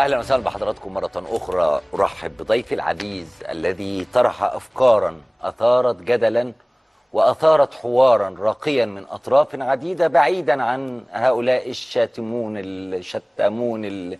أهلا وسهلا بحضراتكم مرة أخرى. أرحب بضيفي العزيز الذي طرح افكارا أثارت جدلا وأثارت حوارا راقيا من أطراف عديدة بعيدا عن هؤلاء الشاتمون الشتامون ال-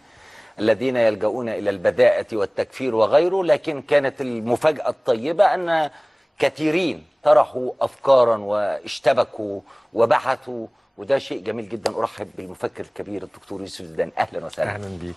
الذين يلجؤون إلى البذاءة والتكفير وغيره. لكن كانت المفاجأة الطيبة أن كثيرين طرحوا افكارا واشتبكوا وبحثوا وده شيء جميل جدا. أرحب بالمفكر الكبير الدكتور يوسف زيدان أهلا وسهلا. أهلا بيك.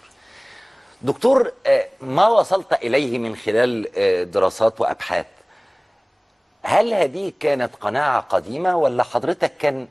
دكتور آه، ما وصلت إليه من خلال آه، دراسات وأبحاث. هل هذه كانت قناعة قديمة ولا حضرتك كان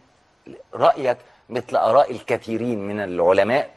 رأيك مثل آراء الكثيرين من العلماء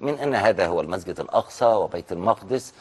من أن هذا هو المسجد الأقصى وبيت المقدس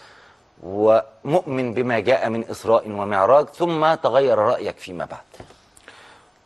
ومؤمن بما جاء من إسراء ومعراج ثم تغير رأيك فيما بعد؟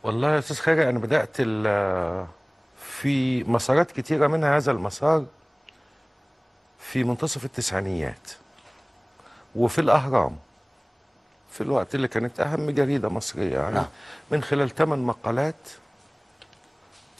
والله يا أستاذ خيري أنا بدأت ال- في مسارات كتيرة منها هذا المسار في منتصف التسعينيات. وفي الأهرام في الوقت اللي كانت أهم جريدة مصرية يعني نعم. من خلال ثمان مقالات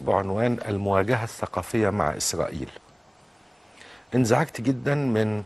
بعنوان المواجهة الثقافية مع إسرائيل. انزعجت جدا من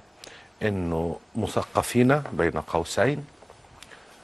إنه مثقفين بين قوسين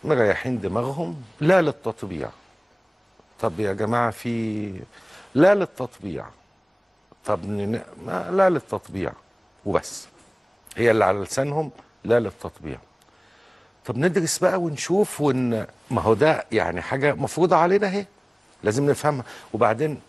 مريحين دماغهم. لا للتطبيع. طب يا جماعة في لا للتطبيع. طب ن- ما لا للتطبيع. وبس. هي اللي على لسانهم لا للتطبيع. طب ندرس بقى ونشوف ون... ما هو ده يعني حاجة مفروضة علينا اهي لازم نفهمها. وبعدين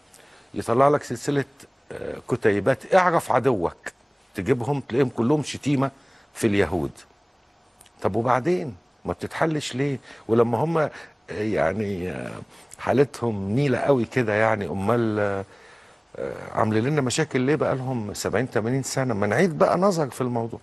يطلع لك سلسلة آه، كتيبات. اعرف عدوك. تجيبهم تلاقيهم كلهم شتيمة في اليهود. طب وبعدين؟ ما بتتحلش ليه؟ ولما هم آه، يعني آه، حالتهم نيلة قوي كده يعني أمال آه، عاملين لنا مشاكل ليه بقى لهم 70 80 سنة؟ ما نعيد بقى نظر في الموضوع.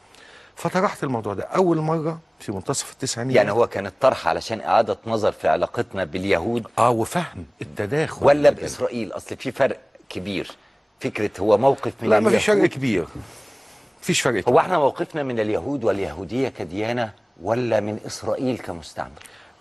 فطرحت الموضوع ده. أول مرة في منتصف التسعينيات يعني هو كان الطرح علشان إعادة نظر في علاقتنا باليهود؟ آه وفهم التداخل. ولا بإسرائيل؟ أصل في فرق كبير. فكرة هو موقف من لا ما فيش فرق كبير. فيش فرق كبير. هو إحنا موقفنا من اليهود واليهودية كديانة ولا من إسرائيل كمستعمر؟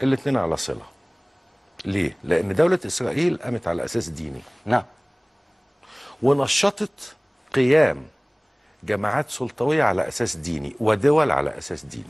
الاثنين على صلة. ليه؟ لأن دولة إسرائيل قامت على أساس ديني. نعم. ونشطت قيام جماعات سلطوية على أساس ديني ودول على أساس ديني.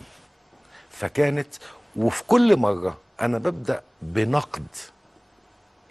فكانت وفي كل مرة أنا ببدأ بنقد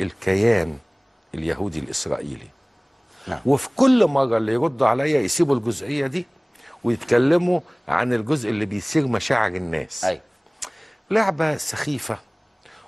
الكيان اليهودي الإسرائيلي. نعم. وفي كل مرة اللي يردوا عليا يسيبوا الجزئية دي ويتكلموا عن الجزء اللي بيثير مشاعر الناس. أي. لعبة سخيفة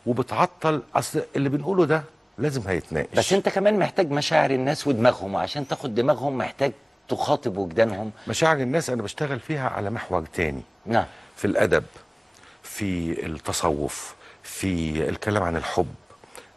وبتعطل أصل اللي بنقوله ده لازم هيتناقش. بس أنت كمان محتاج مشاعر الناس ودماغهم وعشان تاخد دماغهم محتاج تخاطب وجدانهم. مشاعر الناس أنا بشتغل فيها على محور تاني. نعم. في الأدب في التصوف في الكلام عن الحب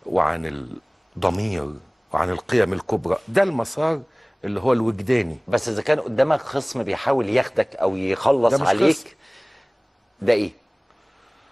وعن الضمير وعن القيم الكبرى. ده المسار اللي هو الوجداني. بس إذا كان قدامك خصم بيحاول ياخدك أو يخلص ده مش عليك خصم. ده إيه؟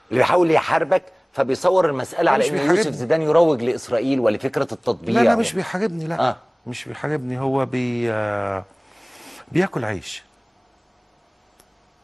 اللي بيحاول يحاربك فبيصور المسألة لا، على بيحاربني. يوسف زيدان يروج لإسرائيل ولفكرة التطبيع لا لا مش بيحاربني لا آه. آه. مش بيحاربني هو بي آه، بياكل عيش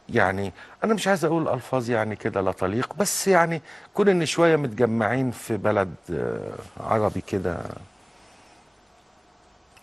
يعني أنا مش عايز أقول ألفاظ يعني كده لا تليق بس يعني كون إن شوية متجمعين في بلد آه، عربي كده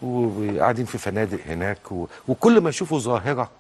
وقاعدين في فنادق هناك و... وكل ما يشوفوا ظاهرة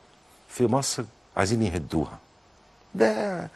في مصر عايزين يهدوها ده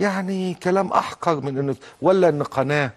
يعني كلام أحقر من إنه ولا إن قناة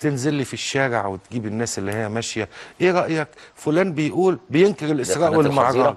تنزل لي في الشارع وتجيب الناس اللي هي ماشية. إيه رأيك؟ فلان بيقول بينكر الإسراء والمعراج.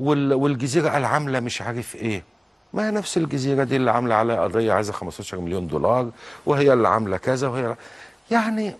وال... والجزيرة قال عامله مش عارف إيه. ما هي نفس الجزيرة دي اللي عاملة عليها قضية عايزة 15 مليون دولار وهي اللي عاملة كذا وهي يعني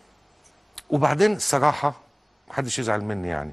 وبعدين الصراحه محدش يزعل مني يعني.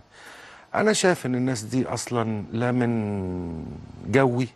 أنا شايف إن الناس دي أصلا لا من جوي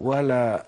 ولا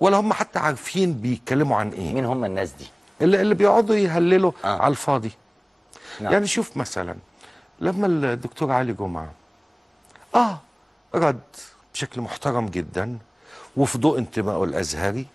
ولا هم حتى عارفين بيتكلموا عن إيه مين هم الناس دي؟ اللي, اللي بيقعدوا يهللوا آه. على الفاضي نعم. يعني شوف مثلا لما الدكتور علي جمعة آه رد بشكل محترم جدا وفي ضوء انتمائه الأزهري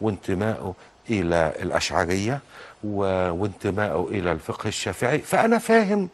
وانتمائه إلى الأشعرية و... وانتمائه إلى الفقه الشافعي فأنا فاهم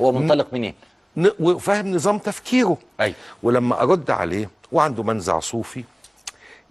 هو منطلق منين؟ ن... وفاهم نظام تفكيره أي ولما أرد عليه وعنده منزع صوفي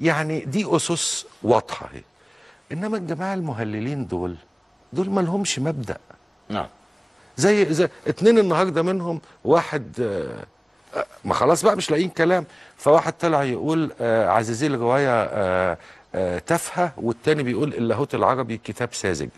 يعني دي أسس واضحة. اهي إنما الجماعة المهللين دول دول ما لهمش مبدأ. نعم. زي زي اتنين النهارده منهم واحد آه، آه، ما خلاص بقى مش لاقيين كلام. فواحد طلع يقول آه عزيزي الروايه آه تافهة والتاني بيقول اللاهوت العربي كتاب ساذج.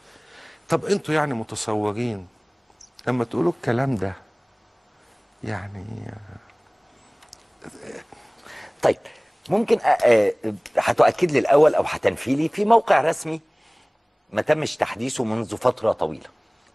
طب أنتوا يعني متصورين لما تقولوا الكلام ده؟ يعني طيب ممكن أ- أ- هتؤكد لي الأول أو هتنفي لي في موقع رسمي ما تمش تحديثه منذ فترة طويلة.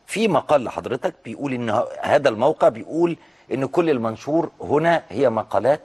في مقال لحضرتك بيقول إن هذا الموقع بيقول إن كل المنشور هنا هي مقالات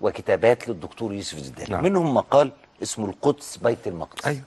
وكتابات للدكتور يوسف زيدان. نعم. منهم مقال اسمه القدس بيت المقدس. أيوه.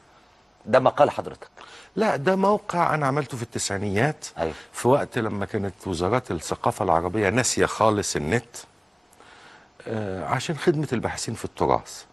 ده مقال حضرتك؟ لا ده موقع أنا عملته في التسعينيات. أيوة. في وقت لما كانت وزارات الثقافة العربية ناسية خالص النت. آه، عشان خدمة الباحثين في التراث.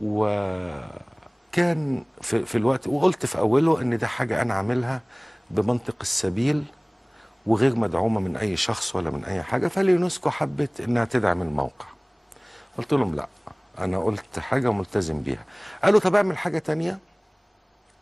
وكان في, في الوقت وقلت في أوله إن ده حاجة أنا عاملها بمنطق السبيل وغير مدعومة من أي شخص ولا من أي حاجة فاليونسكو حبت إنها تدعم الموقع. قلت لهم لا أنا قلت حاجة ملتزم بيها. قالوا طب أعمل حاجة تانية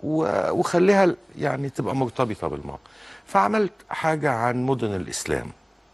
وخليها يعني تبقى مرتبطة بالموقع. فعملت حاجة عن مدن الإسلام.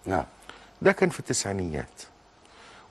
نعم. ده كان في التسعينيات.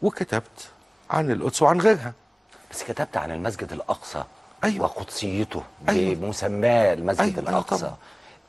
وكتبت عن القدس وعن غيرها. بس كتبت عن المسجد الأقصى أيوة. وقدسيته أيوة. بمسماه المسجد أيوة، أيوة الأقصى. طبعا.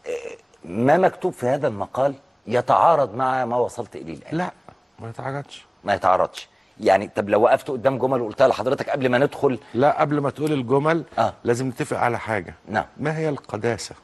آه، ما مكتوب في هذا المقال يتعارض مع ما وصلت إليه الآن؟ لا ما يتعرضش ما يتعارضش. يعني طب لو وقفت قدام جمل وقلتها لحضرتك قبل ما ندخل؟ لا قبل ما تقول الجمل آه. لازم نتفق على حاجة. نعم. ما هي القداسة؟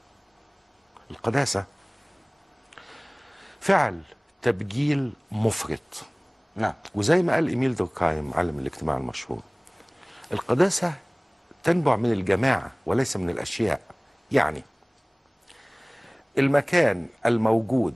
القداسة فعل تبجيل مفرط. نعم. وزي ما قال إيميل دوركايم عالم الاجتماع المشهور القداسة تنبع من الجماعه وليس من الأشياء. يعني المكان الموجود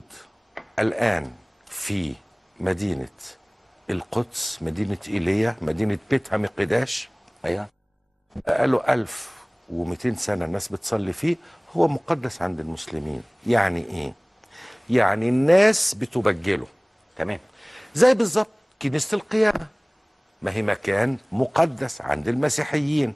الآن في مدينة القدس مدينة إيليا مدينة بيت عمقداش أيوه بقاله 1200 سنة الناس بتصلي فيه هو مقدس عند المسلمين. يعني إيه؟ يعني الناس بتبجله. تمام. زي بالظبط كنيسة القيامة. ما هي مكان مقدس عند المسيحيين.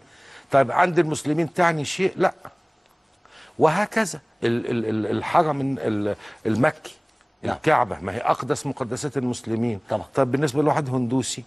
طيب عند المسلمين تعني شيء؟ لا. وهكذا ال- ال- ال- الحرم ال- المكي نعم. الكعبة. ما هي أقدس مقدسات المسلمين. طبعا. طب بالنسبة لواحد هندوسي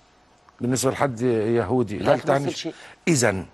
بالنسبة لحد يهودي لا، تعني الشيء. إذا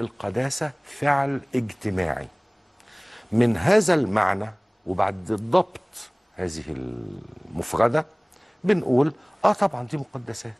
القداسة فعل اجتماعي. من هذا المعنى وبعد ضبط هذه المفردة بنقول آه طبعا دي مقدسات.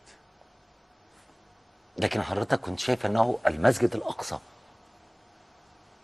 لكن حضرتك كنت شايف إنه المسجد الأقصى.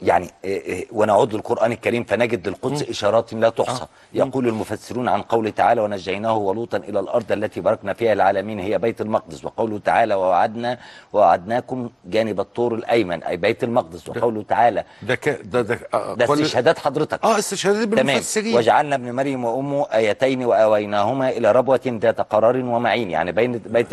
يعني إيه إيه ونعود للقرآن الكريم فنجد للقدس إشارات لا تحصى. آه. يقول المفسرون عن قوله تعالى ونجيناه ولوطا إلى الأرض التي باركنا فيها العالمين هي بيت المقدس. وقوله تعالى ووعدنا ووعدناكم جانب الطور الأيمن. أي بيت المقدس. وقوله تعالى ده ك... ده ده آه ده استشهادات حضرتك. آه استشهادات تمام. بالمفسرين. وجعلنا ابن مريم وأمه آيتين وآويناهما إلى ربوة ذات قرار ومعين يعني بين بيت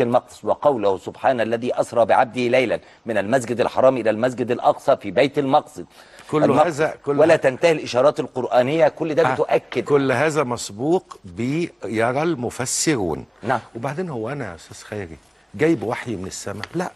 المقدس وقوله سبحان الذي أسرى بعبده ليلا من المسجد الحرام إلى المسجد الأقصى في بيت المقصد كل. هذا- كل ولا تنتهي الإشارات القرآنية كل ده آه، بتؤكد. كل هذا مسبوق بيرى المفسرون. نعم. وبعدين هو أنا يا أستاذ خيري جايب وحي من السماء؟ لا.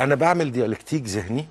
أنا بعمل ديالكتيك ذهني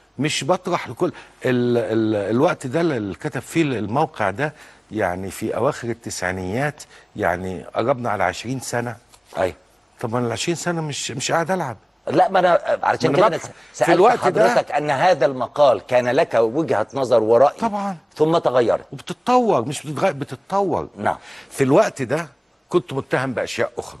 مش بطرح لكل ال ال الوقت ده اللي كتب فيه الموقع ده يعني في أواخر التسعينيات يعني قربنا على 20 سنة. أيوه طب أنا ال 20 سنة مش مش قاعد ألعب. لا ما أنا علشان كده أنا. سألت الوقت ده- حضرتك أن هذا المقال كان لك وجهة نظر ورأي طبعا. ثم تغيرت وبتتطور مش بتتغير بتتطور نعم. في الوقت ده كنت متهم بأشياء أخرى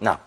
نعم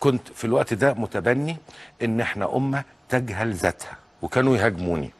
كنت في الوقت ده متبني إن إحنا أمة تجهل ذاتها وكانوا يهاجموني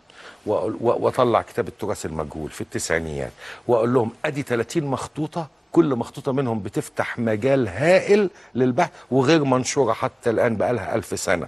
وأطلع كتاب التراث المجهول في التسعينيات وأقول لهم أدي 30 مخطوطة كل مخطوطة منهم بتفتح مجال هائل للبحث وغير منشورة حتى الآن بقالها ألف سنة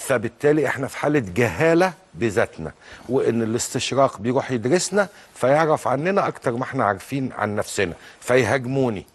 فبالتالي إحنا في حالة جهالة بذاتنا وإن الاستشراق بيروح يدرسنا فيعرف عننا أكتر ما إحنا عارفين عن نفسنا فيهاجموني.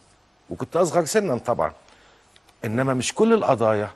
وكنت أصغر سنا طبعا. إنما مش كل القضايا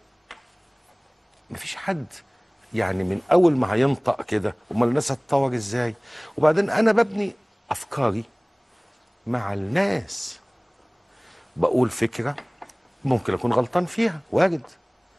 مفيش حد يعني من أول ما هينطق كده أمال الناس هتطور إزاي؟ وبعدين أنا ببني أفكاري مع الناس. بقول فكرة ممكن أكون غلطان فيها وارد.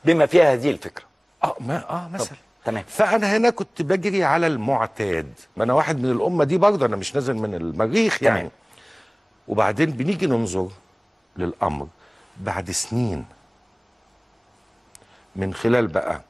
بما فيها هذه الفكرة. آه ما آه مثلا. تمام. فأنا هنا كنت بجري على المعتاد. ما أنا واحد من الأمة دي برضه أنا مش نازل من المريخ يعني. تمام. وبعدين بنيجي ننظر للأمر. بعد سنين من خلال بقى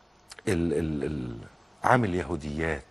ال ال ال عامل يهوديات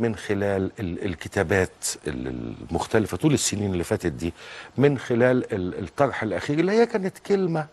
من خلال ال الكتابات ال- المختلفة طول السنين اللي فاتت دي من خلال ال الطرح الأخير اللي هي كانت كلمة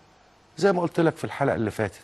زي ما قلت لك في الحلقة اللي فاتت.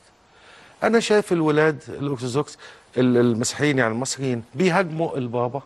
أنا شايف الولاد الأرثوذكس ال- المسيحيين يعني المصريين بيهاجموا البابا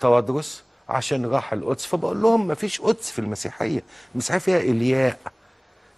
توادرس عشان راح القدس فبقول لهم ما فيش قدس في المسيحية المسيحية فيها إلياء.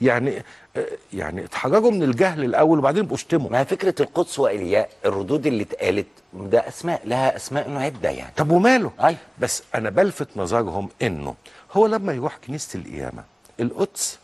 يعني يعني اتحرجوا من الجهل الأول وبعدين بقوا اشتموا ما فكرة القدس وإلياء الردود اللي اتقالت ده أسماء لها أسماء عده يعني. طب وماله؟ أيوة. بس أنا بلفت نظرهم إنه هو لما يروح كنيسة القيامة القدس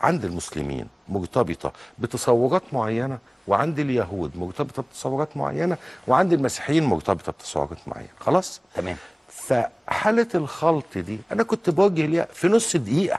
عند المسلمين مرتبطة بتصورات معينة وعند اليهود مرتبطة بتصورات معينة وعند المسيحيين مرتبطة بتصورات معينة. خلاص؟ تمام. فحالة الخلط دي أنا كنت بوجه ليها في نص دقيقة.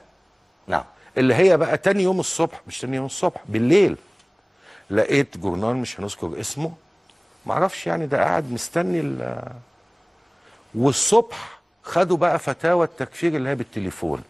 نعم. اللي هي بقى تاني يوم الصبح مش تاني يوم الصبح بالليل. لقيت جورنال مش هنذكر اسمه. معرفش يعني ده قاعد مستني ال والصبح خدوا بقى فتاوى التكفير اللي هي بالتليفون.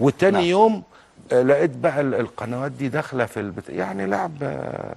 وتاني نعم. يوم لقيت بقى ال- القنوات دي داخلة في البت... يعني لعب آه،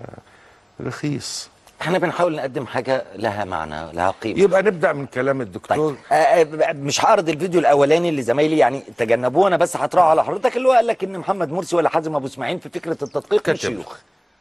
رخيص. إحنا بنحاول نقدم حاجة لها معنى لها قيمة. يبقى نبدأ من كلام الدكتور. طيب. آه، آه، مش هعرض الفيديو الأولاني اللي زمايلي يعني تجنبوه أنا بس هطرحه على حضرتك اللي هو قال لك إن محمد مرسي ولا حازم أبو إسماعيل في فكرة التدقيق كاتب. الشيوخ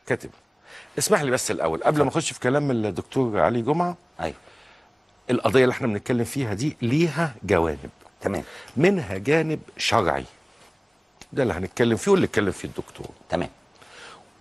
كاتب. اسمح لي بس الأول قبل ما أخش في كلام الدكتور علي جمعة أيوه. القضية اللي إحنا بنتكلم فيها دي ليها جوانب. تمام. منها جانب شرعي. ده اللي هنتكلم فيه واللي اتكلم فيه الدكتور. تمام.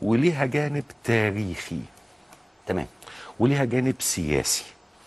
وليها جانب تاريخي. تمام. وليها جانب سياسي.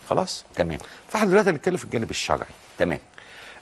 خلاص؟ تمام. فاحنا دلوقتي هنتكلم في الجانب الشرعي. تمام.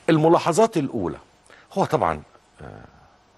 الملاحظات الأولى. هو طبعا آه،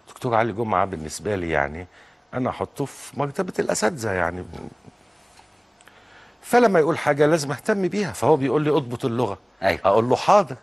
دكتور علي جمعة بالنسبة لي يعني أنا أحطه في مرتبه الأساتذة يعني. فلما يقول حاجة لازم أهتم بيها. فهو بيقول لي اضبط اللغة. أيوة. أقول له حاضر.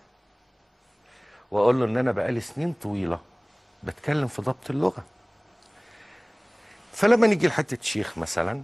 وأقول له إن أنا بقالي سنين طويلة بتكلم في ضبط اللغة. فلما نيجي لحتة شيخ مثلا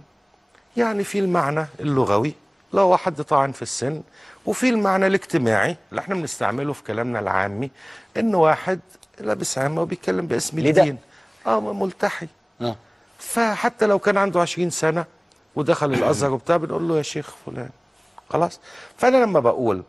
يعني في المعنى اللغوي لو حد طعن في السن وفي المعنى الاجتماعي اللي إحنا بنستعمله في كلامنا العامي إن واحد لابس عامة وبيتكلم باسم؟ الدين. آه ملتحي. آه. فحتى لو كان عنده 20 سنة ودخل الأزهر وبتاع بنقول له يا شيخ فلان. خلاص؟ فأنا لما بقول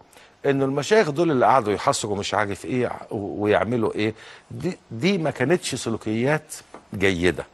إنه المشايخ دول اللي قعدوا يحصروا مش عارف إيه ويعملوا إيه دي دي ما كانتش سلوكيات جيدة.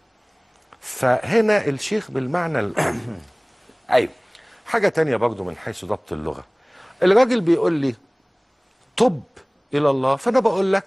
فهنا الشيخ بالمعنى ال- أيوه حاجة تانية برضو من حيث ضبط اللغة. الراجل بيقول لي تب إلى الله. فأنا بقول لك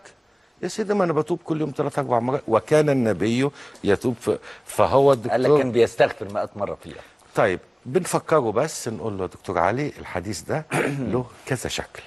يا سيدي ما أنا بتوب كل يوم ثلاث أربع مرات وكان النبي يتوب فهو قال لك الدكتور كان بيستغفر 100 مرة في اليوم طيب بنفكره بس نقول له يا دكتور علي الحديث ده له كذا شكل.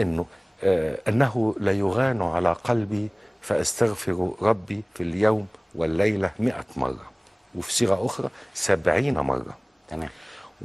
إنه آه إنه لا يغان على قلبي فأستغفر ربي في اليوم والليلة مئة مرة. وفي صيغة أخرى سبعين مرة. تمام.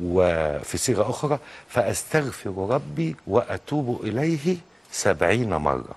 وفي صيغة أخرى فأستغفر ربي وأتوب إليه سبعين مرة.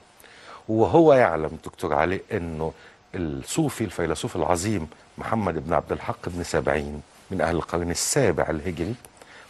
وهو يعلم دكتور علي إنه الصوفي الفيلسوف العظيم محمد بن عبد الحق بن سبعين من أهل القرن السابع الهجري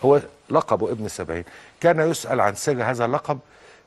هو لقبه ابن سبعين. كان يسأل عن سر هذا اللقب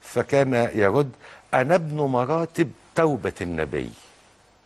فكان يرد أنا ابن مراتب توبة النبي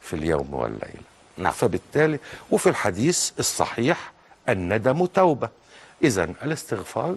في اليوم والليلة. نعم. فبالتالي وفي الحديث الصحيح الندم توبة. اذا الاستغفار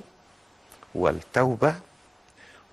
والتوبة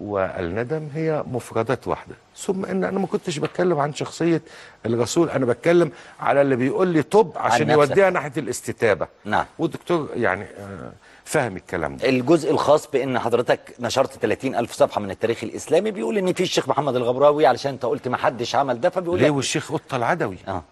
والندم هي مفردات واحدة. ثم إن أنا ما كنتش بتكلم عن شخصية الرسول أنا بتكلم على اللي بيقول لي طب عشان. يوديها ناحية الاستتابة. نعم. والدكتور يعني آه، فاهم الكلام ده. الجزء الخاص بإن حضرتك نشرت 30 ألف صفحة من التاريخ الإسلامي بيقول إن في الشيخ محمد الغبراوي علشان أنت قلت ما حدش عمل ده فبيقول ليه والشيخ قطة العدوي. آه.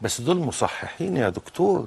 بس دول مصححين يا دكتور.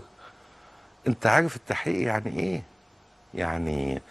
أنت عارف التحقيق يعني إيه؟ يعني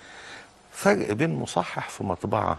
فرق بين مصحح في مطبعة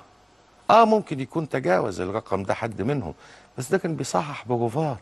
آه ممكن يكون تجاوز الرقم ده حد منهم بس ده كان بيصحح بروفات.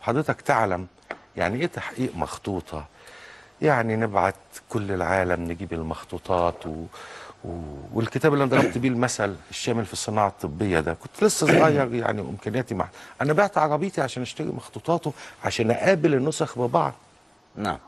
وحضرتك تعلم يعني إيه تحقيق مخطوطة؟ يعني نبعت كل العالم نجيب المخطوطات و... و... والكتاب اللي أنا ضربت بيه المثل الشامل في الصناعة الطبية ده كنت لسه صغير يعني وإمكانياتي مع. أنا بعت عربيتي عشان أشتري مخطوطاته عشان أقابل النسخ ببعض. نعم.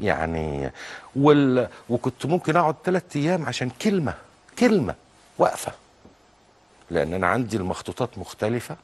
يعني وال... وكنت ممكن أقعد ثلاث أيام عشان كلمة كلمة واقفة. لأن أنا عندي المخطوطات مختلفة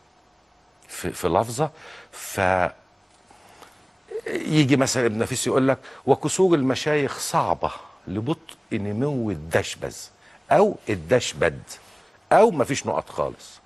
في, في لفظة يجي مثلا ابن نفيس يقول لك وكسور المشايخ صعبة لبطء نمو الدشبذ أو الدشبد أو مفيش نقط خالص.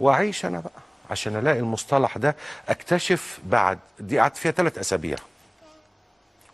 وأعيش أنا بقى عشان ألاقي المصطلح ده أكتشف بعد دي قعدت فيها ثلاث أسابيع.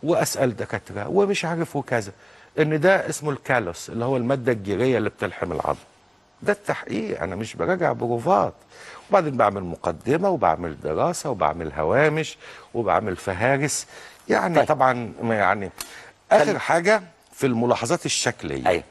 وأسأل دكاترة ومش عارف وكذا. إن ده اسمه الكالوس اللي هو المادة الجيرية اللي بتلحم العظم. ده التحقيق أنا مش براجع بروفات. وبعدين بعمل مقدمة وبعمل دراسة وبعمل هوامش وبعمل فهارس. يعني طيب. طبعا ما يعني آخر حاجة في الملاحظات الشكلية. أيوه.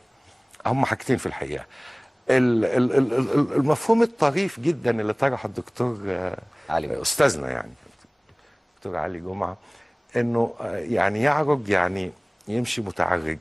هم حاجتين في الحقيقة. ال- ال- ال- ال- المفهوم الطريف جدا اللي طرحه الدكتور آه، علي. أستاذنا يعني دكتور علي جمعة إنه آه، يعني يعرج يعني يمشي متعرج.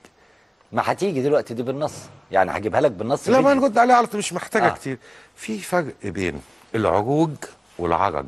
ما هتيجي دلوقتي دي بالنص. يعني هجيبها لك بالنص لا ما فيديو. نرد عليه على طول مش محتاجة آه. كتير. في فرق بين العروج والعرج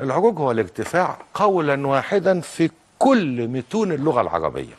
العروج هو الارتفاع قولا واحدا في كل متون اللغة العربية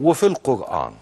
وفي القرآن.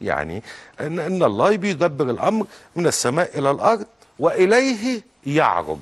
يعني إن, إن الله بيدبر الأمر من السماء إلى الأرض وإليه يعرج.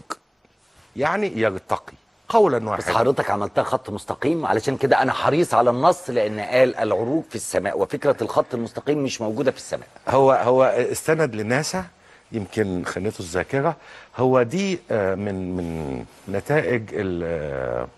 يعني يرتقي. قولا بس واحدا. حضرتك عملتها خط مستقيم؟ علشان كده أنا حريص على النص لأن قال العروج في السماء وفكرة الخط المستقيم مش موجودة في السماء. هو هو استند لناسا يمكن خانته الذاكرة. هو دي آه، من من نتائج آه،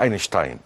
أينشتاين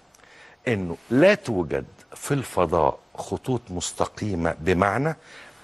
إنه لا توجد في الفضاء خطوط مستقيمة بمعنى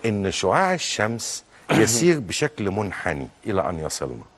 إن شعاع الشمس يسير بشكل منحني إلى أن يصلنا.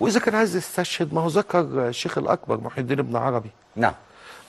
وإذا كان عايز يستشهد ما هو ذكر الشيخ الأكبر محي الدين ابن عربي. نعم.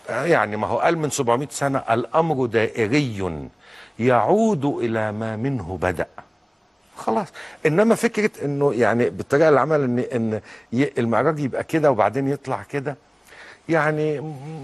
آه، يعني ما هو قال من 700 سنة الأمر دائري يعود إلى ما منه بدأ. خلاص. إنما فكرة إنه يعني بالطريقة اللي عمل إن إن ي- المعراج يبقى كده وبعدين يطلع كده يعني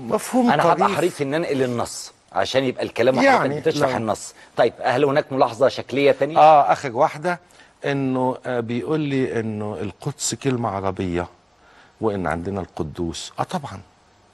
مفهوم أنا هبقى. حريص إن أنقل النص عشان يبقى الكلام يعني بتشرح النص. طيب هل هناك ملاحظة شكلية تانية؟ آه آخر واحدة. إنه آه بيقول لي إنه القدس كلمة عربية وإن عندنا القدوس. آه طبعا.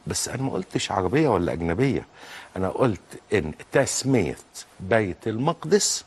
بس أنا ما قلتش عربية ولا أجنبية. أنا قلت إن تسمية بيت المقدس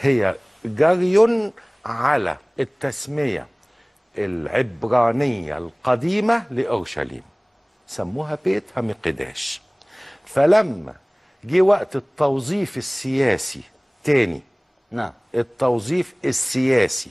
هي جري على التسمية العبرانية القديمة لأورشليم. سموها بيت همقداش فلما جه وقت التوظيف السياسي تاني نعم. التوظيف السياسي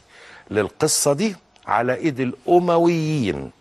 للقصة دي على إيد الأمويين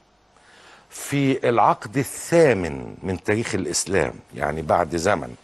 في العقد الثامن من تاريخ الإسلام يعني بعد زمن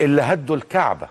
اللي هدوا الكعبة.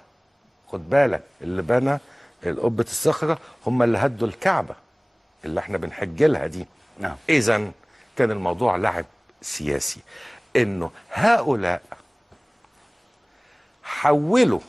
خد بالك اللي بنى القبة الصخرة هم اللي هدوا الكعبة اللي إحنا بنحج لها دي. نعم. إذا كان الموضوع لعب سياسي إنه هؤلاء حولوا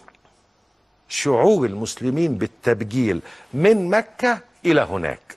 شعور المسلمين بالتبجيل من مكة إلى هناك.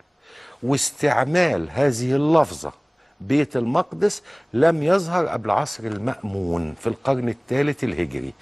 واستعمال هذه اللفظة بيت المقدس لم يظهر قبل عصر المأمون في القرن الثالث الهجري.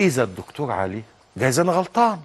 إذا الدكتور علي جايز أنا غلطان.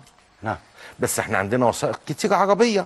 نعم. بس إحنا عندنا وثائق كتير عربية.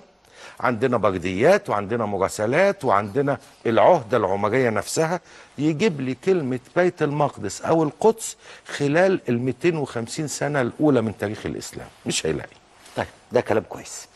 عندنا برديات وعندنا مراسلات وعندنا العهدة العمرية نفسها يجيب لي كلمة بيت المقدس أو القدس خلال ال 250 سنة الأولى من تاريخ الإسلام. مش هيلاقي. طيب ده كلام كويس.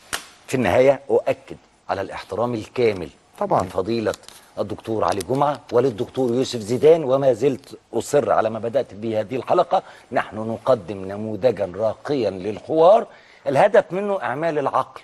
في النهاية أؤكد على الاحترام الكامل طبعاً. لفضيله الدكتور علي جمعة وللدكتور يوسف زيدان وما زلت أصر على ما بدأت به هذه الحلقة. نحن نقدم نموذجا راقيا للحوار. الهدف منه أعمال العقل.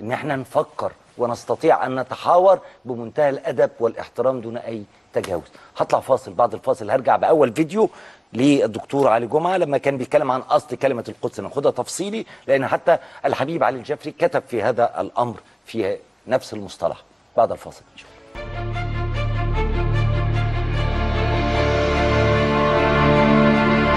إن إحنا نفكر ونستطيع أن نتحاور بمنتهى الأدب والإحترام دون أي تجاوز. هطلع فاصل بعد الفاصل هرجع بأول فيديو للدكتور علي جمعة لما كان بيتكلم عن أصل كلمة القدس. ناخدها تفصيلي لأن حتى الحبيب علي الجفري كتب في هذا الأمر في نفس المصطلح. بعد الفاصل.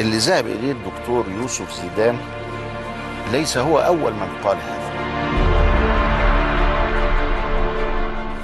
اللي ذهب إليه الدكتور يوسف زيدان ليس هو أول من قال هذا.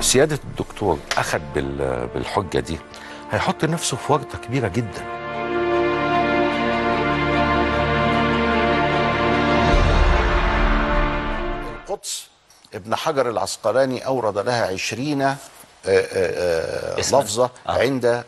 سيادة الدكتور أخذ بال- بالحجة دي هيحط نفسه في ورطة كبيرة جدا القدس ابن حجر العسقلاني أورد لها عشرين آه، آه، آه، آه. عند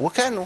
وكانوا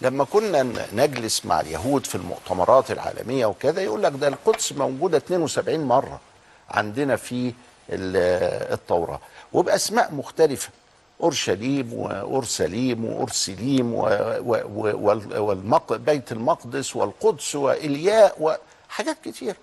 لما كنا نجلس مع اليهود في المؤتمرات العالمية وكذا يقول لك ده القدس موجودة 72 مرة عندنا في ال- التوراه. وبأسماء مختلفة. اورشليم واورسليم واورسليم و- و- و- وال- والمق... بيت المقدس والقدس وإلياء وحاجات كتير.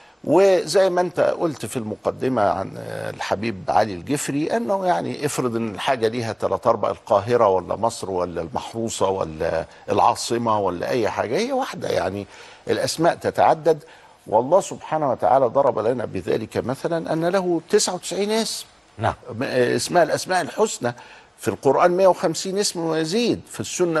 وزي ما أنت قلت في المقدمة عن الحبيب علي الجفري أنه يعني افرض إن الحاجة ليها ثلاث أربع القاهرة ولا مصر ولا المحروسة ولا العاصمة ولا أي حاجة هي واحدة يعني. الأسماء تتعدد. والله سبحانه وتعالى ضرب لنا بذلك مثلا أن له 99 اسم. نعم. اسماء الأسماء الحسنى. في القرآن 150 اسم ويزيد. في السنة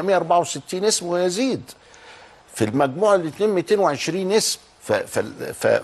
164 اسم ويزيد. في المجموع الاثنين 220 اسم.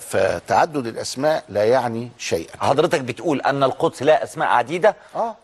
فتعدد الأسماء لا يعني شيئا. حضرتك بتقول أن القدس لها أسماء عديدة؟ آه.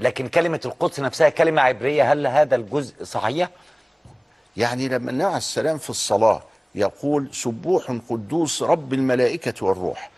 لكن كلمة القدس نفسها كلمة عبرية هل هذا الجزء صحيح؟ يعني لما النبي عليه السلام في الصلاة يقول سبوح قدوس رب الملائكة والروح.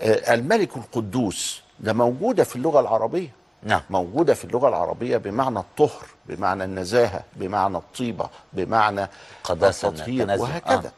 آه، الملك القدوس ده موجودة في اللغة العربية. نعم. موجودة في اللغة العربية بمعنى الطهر بمعنى النزاهة بمعنى الطيبة بمعنى قداسة، التطهير. وهكذا.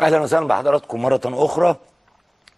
أهلا وسهلا بحضراتكم مرة أخرى.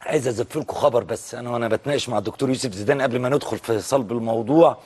عايز ازف لكم خبر بس أنا وأنا بتناقش مع الدكتور يوسف زيدان قبل ما ندخل في صلب الموضوع.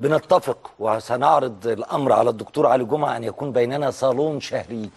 بنتفق وسنعرض الأمر على الدكتور علي جمعة أن يكون بيننا صالون شهري.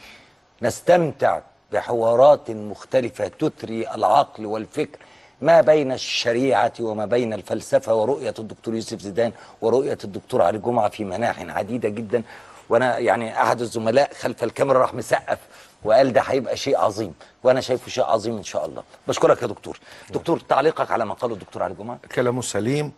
نستمتع بحوارات مختلفة تثري العقل والفكر ما بين الشريعة وما بين الفلسفة ورؤية الدكتور يوسف زيدان ورؤية الدكتور علي جمعة في مناح عديدة جدا. وأنا يعني أحد الزملاء خلف الكاميرا راح مسقف وقال ده هيبقى شيء عظيم وأنا شايفه شيء عظيم إن شاء الله. بشكرك يا دكتور. دكتور تعليقك على ما قاله الدكتور علي جمعة؟ كلامه سليم.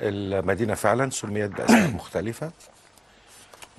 المدينة فعلا سميت بأسماء مختلفة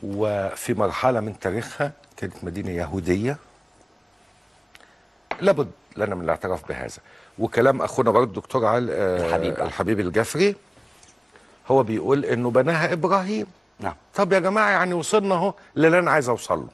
وفي مرحلة من تاريخها كانت مدينة يهودية. لابد لنا من الاعتراف بهذا. وكلام أخونا برضه الدكتور علي آه، الحبيب. الحبيب الجفري هو بيقول إنه بناها إبراهيم. نعم. طب يا جماعة يعني وصلنا أهو للي أنا عايز أوصل له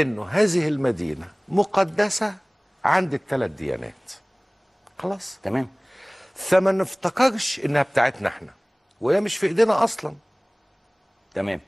إنه هذه المدينة مقدسة عند الثلاث ديانات. خلاص؟ تمام. فما نفتكرش إنها بتاعتنا إحنا وهي مش في إيدينا أصلا. تمام.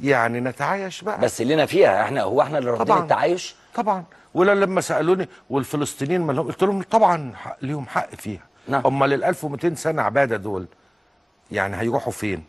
يعني نتعايش بقى. بس لنا فيها إحنا هو إحنا اللي رافضين. التعايش؟ طبعا. ولا لما سألوني والفلسطينيين ما لهم قلت لهم طبعا حق ليهم حق فيها. نعم. امال ال 1200 سنة عبادة دول يعني هيروحوا فين؟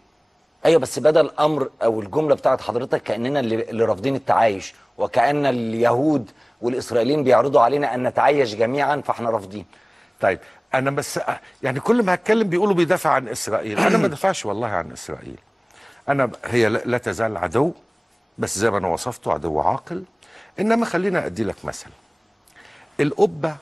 أيوه بس بدل الأمر أو الجملة بتاعت حضرتك كأننا اللي, اللي رافضين التعايش وكأن اليهود والإسرائيليين بيعرضوا علينا أن نتعايش جميعا فإحنا رافضين. طيب أنا بس يعني كل ما هتكلم بيقولوا بيدافع عن إسرائيل. أنا ما بدافعش والله عن إسرائيل. أنا هي لا لا تزال عدو بس زي ما أنا وصفته عدو عاقل. إنما خلينا أدي لك مثل. القبة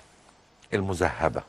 المذهبة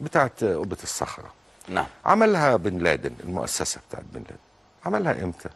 بتاعت قبة الصخرة. نعم. عملها بن لادن المؤسسة بتاعت بن لادن. عملها إمتى؟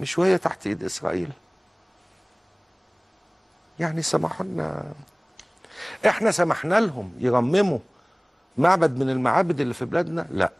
مش وهي تحت إيد إسرائيل. يعني سمحوا لنا إحنا سمحنا لهم يرمموا معبد من المعابد اللي في بلادنا؟ لا.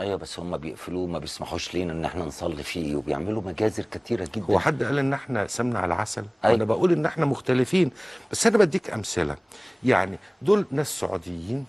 أيوه بس هم بيقفلوه ما بيسمحوش لينا إن إحنا نصلي فيه وبيعملوا مجازر كتيرة جدا. هو حد قال إن إحنا سمنه على عسل أي. أنا بقول إن إحنا مختلفين. بس أنا بديك أمثلة. يعني دول ناس سعوديين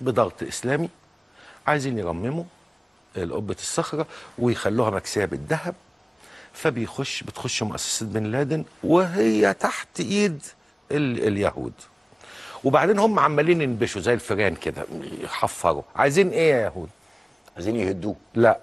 بضغط إسلامي عايزين يرمموا قبه الصخرة ويخلوها مكسية بالذهب. فبيخش بتخش مؤسسة بن لادن وهي تحت إيد ال اليهود. وبعدين هم عمالين ينبشوا زي الفيران كده يحفروا. عايزين إيه يا يهود؟ عايزين يهدوه. لا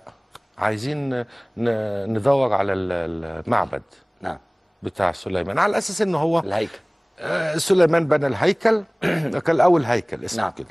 عايزين ندور على ال- المعبد نعم. بتاع سليمان. على أساس إن هو الهيكل. آه، سليمان بنى الهيكل كان اول هيكل اسمه نعم. كده.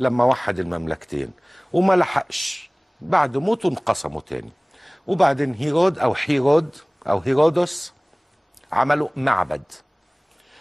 لما وحد المملكتين وما لحقش. بعد موته انقسموا تاني. وبعدين هيرود أو هيرود أو هيرودوس عملوا معبد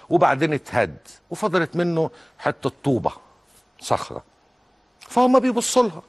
وبعدين اتهد وفضلت منه حتة طوبه صخرة. فهم بيبصوا لها.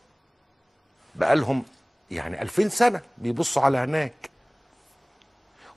بقالهم يعني 2000 سنة بيبصوا على هناك.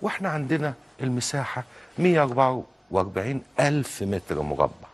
وإحنا عندنا المساحة 144 ألف متر مربع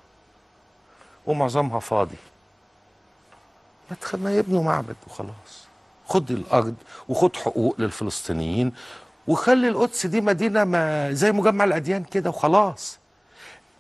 ومعظمها فاضي. ما يبنوا معبد وخلاص. خد الأرض وخد حقوق للفلسطينيين وخلي القدس دي مدينة ما زي مجمع الأديان كده وخلاص.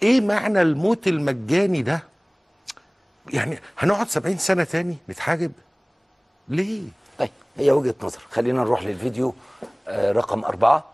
إيه معنى الموت المجاني ده؟ يعني هنقعد 70 سنة تاني نتحارب؟ ليه؟ طيب هي وجهة نظر. خلينا نروح للفيديو آه رقم أربعة.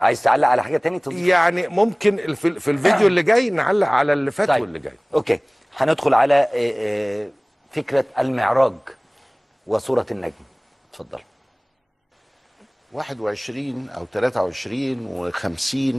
عايز تعلق على حاجة تاني؟ تضيف يعني ممكن في, في الفيديو اللي جاي نعلق على اللي فات طيب. واللي جاي. أوكي. هندخل على آه، آه، فكرة المعراج. وسورة النجم. اتفضل. 21 أو 23 و50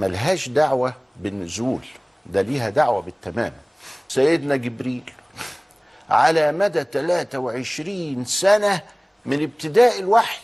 ملهاش دعوة بالنزول ده ليها دعوة بالتمام. سيدنا جبريل على مدى 23 سنة من ابتداء الوحي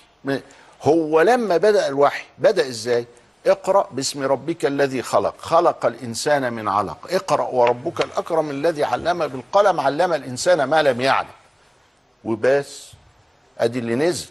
هو لما بدأ الوحي بدأ إزاي؟ اقرأ باسم ربك الذي خلق. خلق الإنسان من علق. اقرأ وربك الأكرم الذي علم بالقلم علم الإنسان ما لم يعلم. وبس. أدي اللي نزل.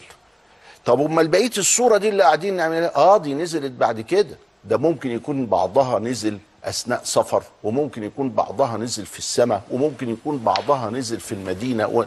طب أمال بقية الصورة دي اللي قاعدين نعملها؟ آه دي نزلت بعد كده. ده ممكن يكون بعضها نزل أثناء سفر وممكن يكون بعضها نزل في السماء وممكن يكون بعضها نزل في المدينة. و...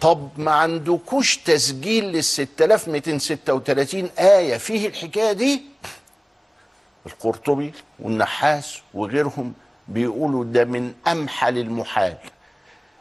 طب ما عندكوش تسجيل لل 6236 آية فيه الحكاية دي؟ القرطبي والنحاس وغيرهم بيقولوا ده من أمحل المحال.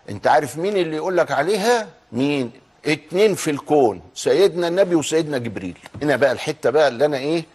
أنت عارف مين اللي يقول لك عليها؟ مين؟ اتنين في الكون سيدنا النبي وسيدنا جبريل. هنا بقى الحتة بقى اللي أنا إيه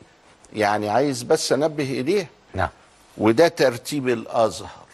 يعني عايز بس أنبه اليه نعم. وده ترتيب الأزهر.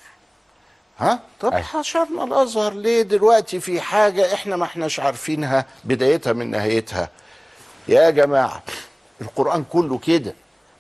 ها؟ طب أيوة. حشرنا الأزهر. ليه دلوقتي في حاجة إحنا ما إحناش عارفينها بدايتها من نهايتها؟ يا جماعة القرآن كله كده.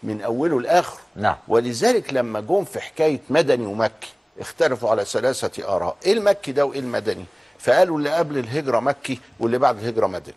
من أوله لآخره. نعم. ولذلك لما جم في حكاية مدني ومكي اختلفوا على ثلاثة آراء. إيه المكي ده وإيه المدني؟ فقالوا اللي قبل الهجرة مكي واللي بعد الهجرة مدني.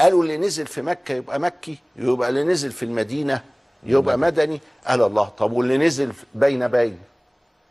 قالوا اللي نزل في مكة يبقى مكي يبقى اللي نزل في المدينة يبقى مدني. قال الله طب واللي نزل بين بين؟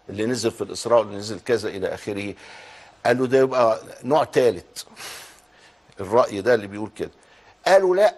اللي نزل في الإسراء واللي نزل كذا إلى آخره. قالوا ده يبقى نوع ثالث الرأي ده اللي بيقول كده. قالوا لا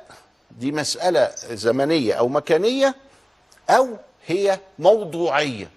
دي مسألة زمنية أو مكانية أو هي موضوعية.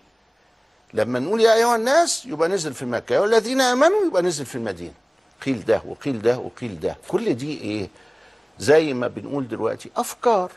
لما نقول يا أيها الناس يبقى نزل في مكة يا الذين آمنوا يبقى نزل في المدينة. قيل ده وقيل ده وقيل ده. كل دي إيه؟ زي ما بنقول دلوقتي أفكار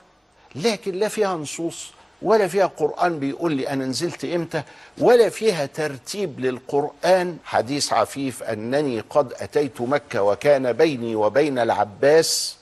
لكن لا فيها نصوص ولا فيها قرآن بيقول لي أنا نزلت إمتى ولا فيها ترتيب للقرآن. حديث عفيف أنني قد أتيت مكة وكان بيني وبين العباس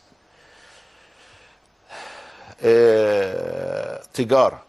تجارة.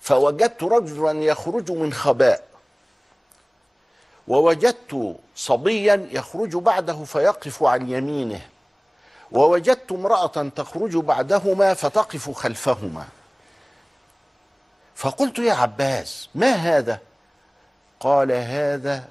فوجدت رجلا يخرج من خباء. ووجدت صبيا يخرج بعده فيقف عن يمينه. ووجدت امرأة تخرج بعدهما فتقف خلفهما. فقلت يا عباس ما هذا؟ قال هذا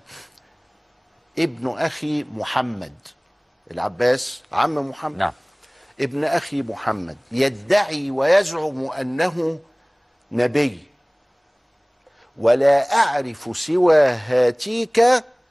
ابن أخي محمد. العباس عم محمد. نعم. ابن أخي محمد يدعي ويزعم أنه نبي. ولا أعرف سوى هاتيك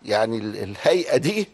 يعني ال- الهيئة دي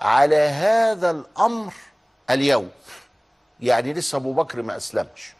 على هذا الأمر اليوم. يعني لسه أبو بكر ما أسلمش.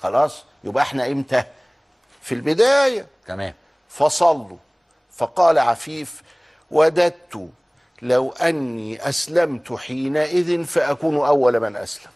خلاص؟ يبقى إحنا إمتى؟ في البداية. تمام. فصلوا. فقال عفيف وددت. لو أني أسلمت حينئذ فأكون أول من أسلم.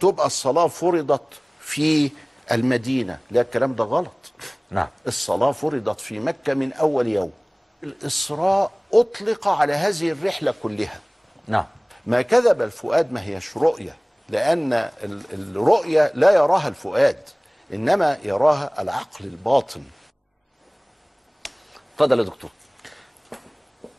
تبقى الصلاة فرضت في المدينة لا الكلام ده غلط. نعم. الصلاة فرضت في مكة من أول يوم. الإسراء أطلق على هذه الرحلة كلها. نعم. ما كذب الفؤاد ما هيش رؤية لأن ال- الرؤية لا يراها الفؤاد إنما يراها العقل الباطن. اتفضل يا دكتور.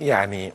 يعني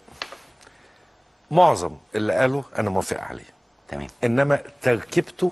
معظم اللي قاله أنا موافق عليه. تمام. إنما تركيبته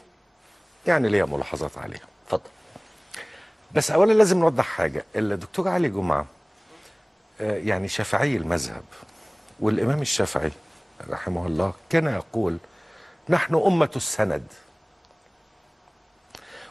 يعني ليا ملاحظات عليها. اتفضل. بس اولا لازم نوضح حاجة. الدكتور علي جمعة آه، يعني شافعي المذهب والإمام الشافعي رحمه الله كان يقول نحن أمة السند.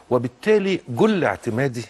وبالتالي جل اعتماده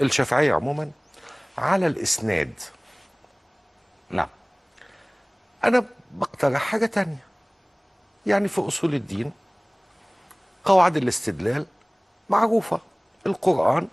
الشافعيه عموما على الإسناد. نعم. أنا بقترح حاجة تانية. يعني في أصول الدين قواعد الاستدلال معروفة القرآن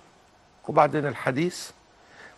وبعدين الحديث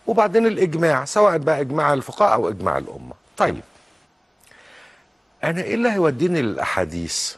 وبعدين الإجماع سواء بقى إجماع الفقهاء أو إجماع الأمة. طيب أنا إيه اللي هيوديني للأحاديث؟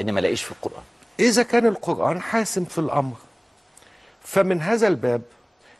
ان ما لاقيش في القرآن. إذا كان القرآن حاسم في الأمر. فمن هذا الباب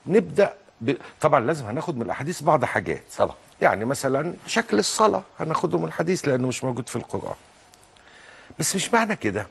نبدأ ب... طبعا لازم هناخد من الأحاديث بعض حاجات. طبعا. يعني مثلا شكل الصلاة هناخده من الحديث لأنه مش موجود في القرآن. بس مش معنى كده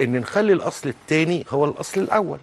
إن نخلي الأصل الثاني هو الأصل الأول.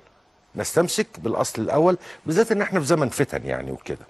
نستمسك بالأصل الأول بالذات إن إحنا في زمن فتن يعني وكده.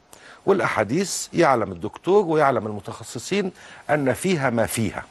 والأحاديث يعلم الدكتور ويعلم المتخصصين أن فيها ما فيها.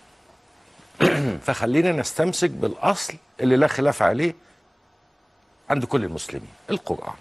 فخلينا نستمسك بالأصل اللي لا خلاف عليه عند كل المسلمين القرآن.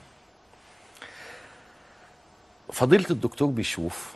فضيلة الدكتور بيشوف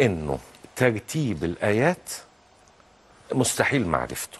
إنه ترتيب الآيات مستحيل معرفته.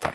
طيب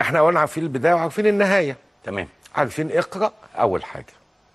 إحنا اولا عارفين البداية وعارفين النهاية. تمام. عارفين اقرأ أول حاجة.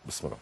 بسم الله.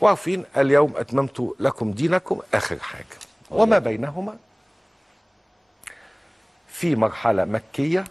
وعارفين اليوم أتممت لكم دينكم آخر حاجة. وما بينهما؟ في مرحلة مكية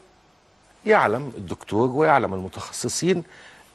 يعلم الدكتور ويعلم المتخصصين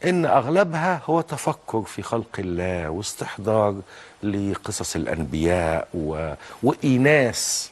إن أغلبها هو تفكر في خلق الله واستحضار لقصص الأنبياء و... وإيناس.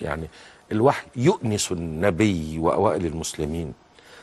يعني الوحي يؤنس النبي وأوائل المسلمين.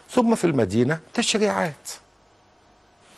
ثم في المدينة تشريعات.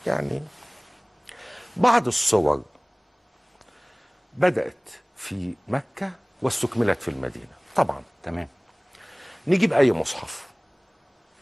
يعني بعض الصور بدأت في مكة واستكملت في المدينة. طبعا. تمام. نجيب أي مصحف.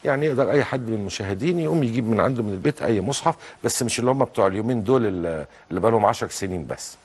يعني يقدر أي حد من المشاهدين يقوم يجيب من عنده من البيت أي مصحف بس مش اللي هم بتوع اليومين دول اللي بقالهم عشر سنين بس.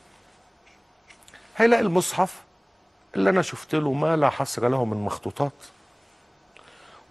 هيلاقي المصحف اللي أنا شفت له ما لا حصر له من مخطوطات.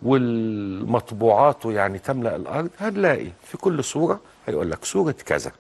والمطبوعات يعني تملأ الأرض هنلاقي في كل سوره هيقول لك سوره كذا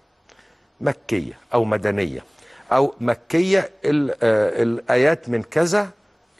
مكية أو مدنية أو مكية آه، الآيات من كذا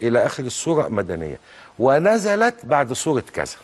إلى آخر السوره مدنية. ونزلت بعد سوره كذا.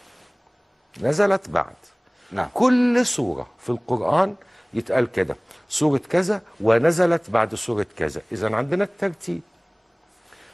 نزلت بعد. نعم. كل سورة في القرآن يتقال كده سورة كذا ونزلت بعد سورة كذا. إذا عندنا الترتيب.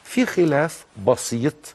في خلاف بسيط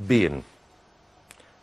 بين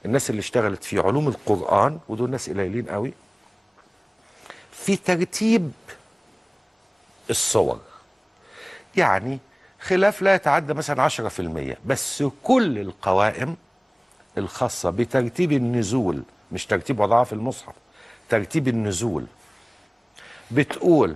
الناس اللي اشتغلت في علوم القرآن ودول ناس قليلين قوي في ترتيب الصور. يعني خلاف لا يتعدى مثلا 10% بس كل القوائم الخاصة بترتيب النزول مش ترتيب وضعها في المصحف ترتيب النزول. بتقول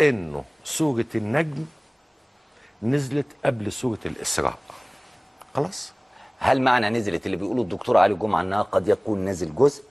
إنه سورة النجم نزلت قبل سورة الإسراء. خلاص؟ هل معنى نزلت اللي بيقوله الدكتور علي جمعة إنها قد يكون نزل جزء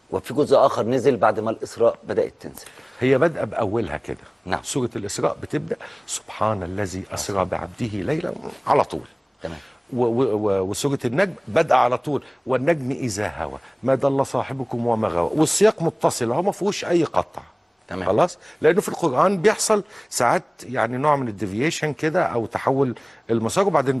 وفي جزء آخر نزل بعد ما الإسراء بدأت تنزل؟ هي بادئه بأولها كده. نعم. سورة الإسراء بتبدأ سبحان الذي أسرى بعبده ليلا على طول. تمام. و- و- و- وسوره النجم بادئه على طول. والنجم إذا هوى ما ضل صاحبكم وما غوى. والسياق متصل هو ما فيهوش أي قطع. تمام. خلاص؟ لأنه في القرآن بيحصل ساعات يعني نوع من الديفيشن كده أو تحول المسار وبعدين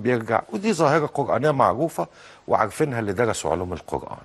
بيرجع. ودي ظاهرة قرآنية معروفة وعارفينها اللي درسوا علوم القرآن.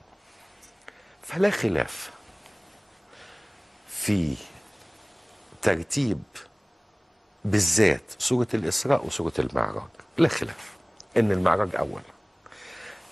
فلا خلاف في ترتيب بالذات سورة الإسراء وسورة المعراج. لا خلاف. إن المعراج أول.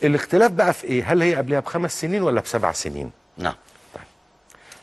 الاختلاف بقى في إيه؟ هل هي قبلها بخمس سنين ولا بسبع سنين؟ نعم.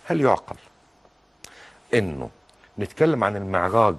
هل يعقل إنه نتكلم عن المعراج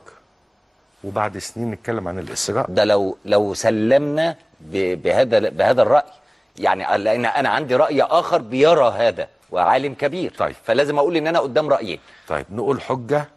وبعد سنين نتكلم عن الإسراء؟ ده لو لو سلمنا بهذا بهذا الرأي. يعني لأن أنا عندي رأي آخر بيرى هذا وعالم كبير. طيب. فلازم أقول إن أنا قدام رأيين. طيب نقول حجة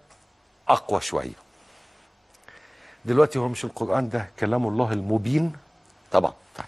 أقوى شوية. دلوقتي هو مش القرآن ده كلام الله المبين؟ طبعا طيب.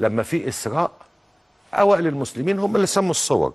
لما في إسراء أوائل المسلمين هم اللي سموا الصور.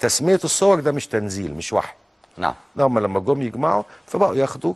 تسمية الصور ده مش تنزيل مش وحي. نعم. ده هم لما جم يجمعوا فبقوا ياخدوا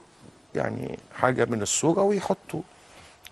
يعني حاجة من السورة ويحطوا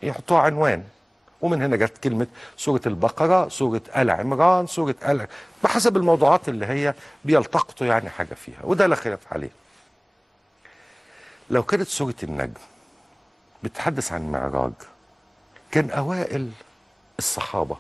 يحطوها عنوان. ومن هنا جت كلمة سورة البقرة سورة آل عمران سورة آل بحسب الموضوعات اللي هي بيلتقطوا يعني حاجة فيها وده لا خلاف عليه. لو كانت سورة النجم بتتحدث عن معراج كان أوائل الصحابة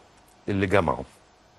اللي جمعوا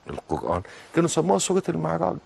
القرآن. كانوا سموها سورة المعراج.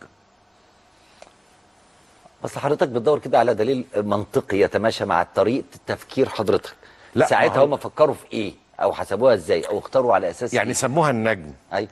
بس حضرتك بتدور كده على دليل منطقي يتماشى مع طريقة تفكير حضرتك. لا، ساعتها هم فكروا في إيه؟ أو حسبوها إزاي؟ أو اختاروا على أساس يعني إيه؟ سموها النجم. أيوه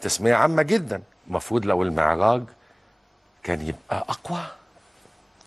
تسمية عامة جدا. المفروض لو المعراج كان يبقى أقوى.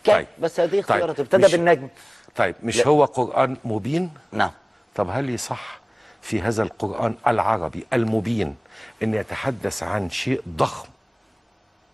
كان طيب. بس هذه اختيارات. طيب. ابتدى مش- بالنجم. طيب مش لا. هو قرآن مبين؟ نعم. طب هل يصح في هذا القرآن العربي المبين أن يتحدث عن شيء ضخم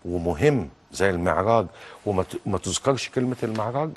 ومهم زي المعراج وما تذكرش كلمة المعراج؟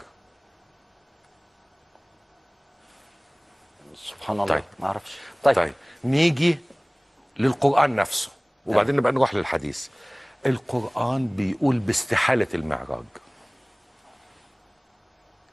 سبحان الله طيب. ما أعرفش. طيب, طيب. نيجي للقرآن نفسه وبعدين نبقى نروح للحديث. القرآن بيقول باستحالة المعراج.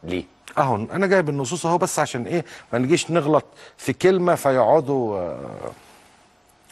ليه؟ اهو أنا جايب النصوص اهو بس عشان إيه ما نجيش نغلط في كلمة فيقعدوا آه،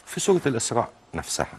في سوره الإسراء نفسها.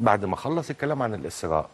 بعد ما خلص الكلام عن الإسراء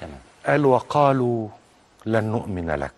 تمام. قال وقالوا لن نؤمن لك.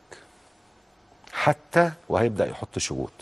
حتى وهيبدأ يحط شروط.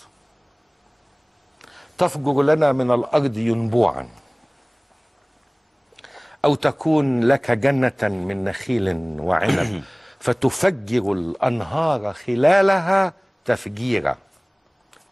تفجر لنا من الأرض ينبوعا أو تكون لك جنة من نخيل وعنب. فتفجر الأنهار خلالها تفجيرا.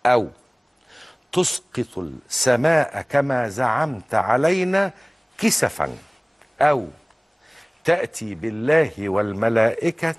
أو تسقط السماء كما زعمت علينا كسفا. أو تأتي بالله والملائكة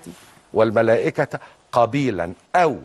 والملائكة قبيلا. أو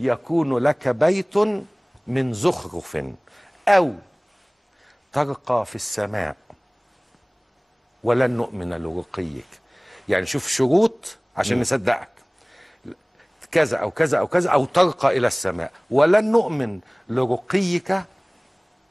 يكون لك بيت من زخرف. أو ترقى في السماء. ولن نؤمن لرقيك. يعني شوف شروط عشان نصدقك. كذا أو كذا أو كذا أو ترقى إلى السماء. ولن نؤمن لرقيك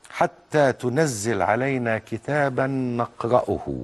حتى تنزل علينا كتابا نقرأه.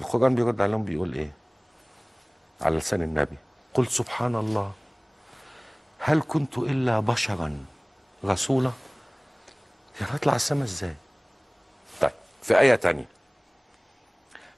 القرآن بيرد عليهم بيقول إيه؟ على لسان النبي. قل سبحان الله. هل كنت إلا بشرا رسولا؟ يا هطلع السماء إزاي؟ طيب في آية تانية.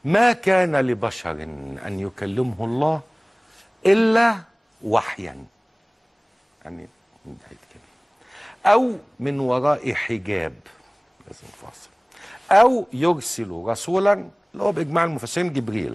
ما كان لبشر أن يكلمه الله إلا وحيا. يعني كده أو من وراء حجاب لازم فاصل. أو يرسل رسولا اللي هو بإجماع المفسرين جبريل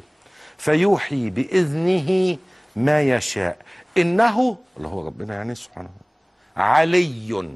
فيوحي بإذنه ما يشاء. إنه اللي هو ربنا يعني سبحانه علي.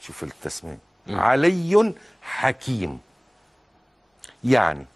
شوف التسمية. علي حكيم. يعني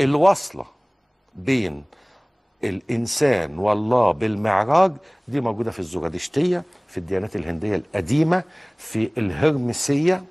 الوصلة بين الإنسان والله بالمعراج دي موجودة في الزرادشتية في الديانات الهندية القديمة في الهرمسية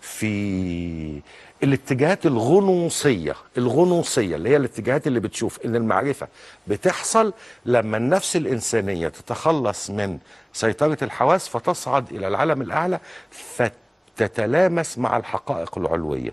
في الاتجاهات الغنوصية الغنوصية اللي هي الاتجاهات اللي بتشوف إن المعرفة بتحصل لما النفس الإنسانية تتخلص من سيطرة الحواس فتصعد إلى العالم الأعلى فتتلامس مع الحقائق العلوية.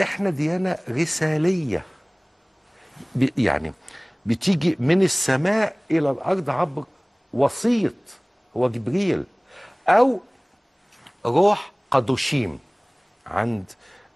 إحنا ديانة رسالية يعني بتيجي من السماء إلى الأرض عبر وسيط هو جبريل أو روح قدوشيم عند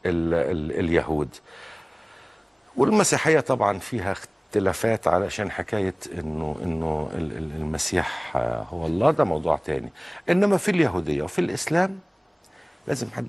ال ال اليهود. والمسيحية طبعا فيها اختلافات علشان حكاية انه إنه ال- ال- المسيح هو الله ده موضوع تاني. إنما في اليهودية وفي الإسلام لازم حد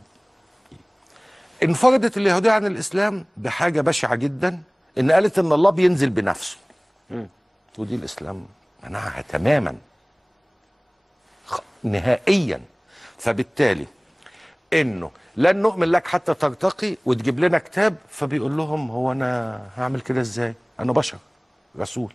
انفردت اليهوديه عن الإسلام بحاجة بشعة جدا إن قالت إن الله بينزل بنفسه. ودي الإسلام منعها تماما. نهائيا. فبالتالي إنه لن نؤمن لك حتى ترتقي وتجيب لنا كتاب فبيقول لهم هو أنا هعمل كده إزاي؟ أنا بشر رسول.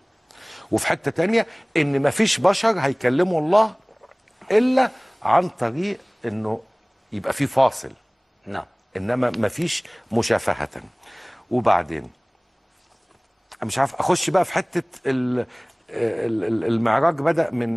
وفي حتة تانية إن مفيش بشر هيكلموا الله إلا عن طريق إنه يبقى في فاصل. نعم. إنما مفيش مشافهة. وبعدين مش عارف أخش بقى في حتة ال ال- ال- المعراج بدأ من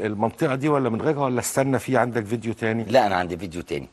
المنطقة دي ولا من غيرها ولا استنى في عندك فيديو تاني؟ لا أنا عندي فيديو تاني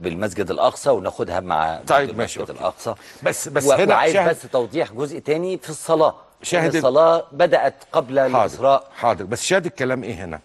بالمسجد الأقصى وناخدها مع طيب، ماشي، المسجد. الأقصى. بس بس و- هنا وعايز شاهد بس توضيح جزء تاني في الصلاة. شاهد الصلاة بدأت قبل حاضر الإسراء. حاضر. بس شاهد الكلام إيه هنا؟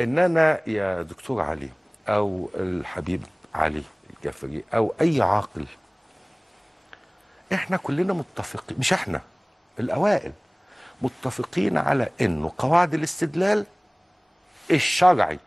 ان أنا يا دكتور علي أو الحبيب علي الجفري أو أي عاقل. إحنا كلنا متفقين مش إحنا الأوائل متفقين على إنه قواعد الاستدلال الشرعي.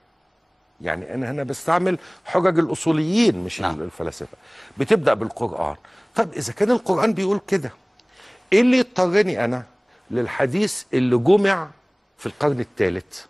يعني أنا هنا بستعمل حجج الأصوليين مش نعم. الفلاسفة. بتبدأ بالقرآن. طب إذا كان القرآن بيقول كده إيه اللي يضطرني أنا للحديث اللي جمع في القرن الثالث؟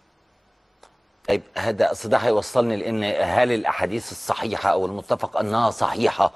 طيب هذا اصل ده هيوصلني لإن هل الأحاديث الصحيحة أو المتفق أنها صحيحة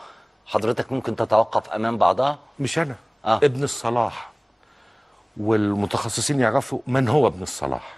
حضرتك ممكن تتوقف أمام بعضها؟ مش أنا آه. ابن الصلاح والمتخصصين يعرفوا من هو ابن الصلاح.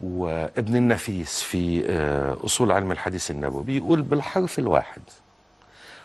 وابن النفيس في آه، أصول علم الحديث النبوي بيقول بالحرف الواحد.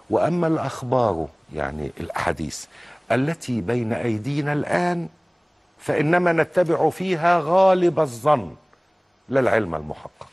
وأما الأخبار يعني الأحاديث التي بين أيدينا الآن فإنما نتبع فيها غالب الظن. لا العلم المحقق.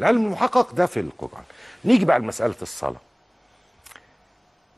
العلم المحقق ده في القرآن. نيجي بقى لمسألة الصلاة.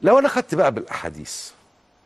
لو أنا خدت بقى بالأحاديث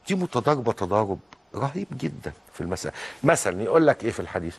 دي متضاربة تضارب رهيب جدا في المسألة. مثلا يقول لك إيه في الحديث؟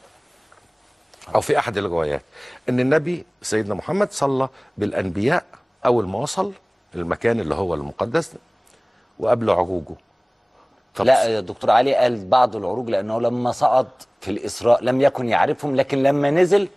أو في أحد الروايات إن النبي سيدنا محمد صلى بالأنبياء أول ما وصل المكان اللي هو المقدس وقبل عروجه. طب لا يا دكتور علي قال بعض العروج لأنه لما صعد في الإسراء لم يكن يعرفهم لكن لما نزل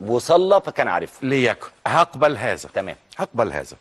وصلى فكان عارفهم. ليكن. هقبل هذا. تمام. هقبل هذا.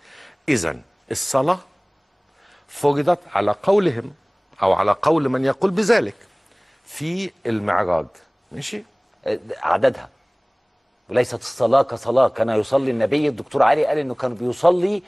اذا الصلاة فرضت على قولهم أو على قول من يقول بذلك في المعراج. ماشي؟ آه، عددها. وليست الصلاة كصلاة. كان يصلي النبي. الدكتور علي قال إنه كان بيصلي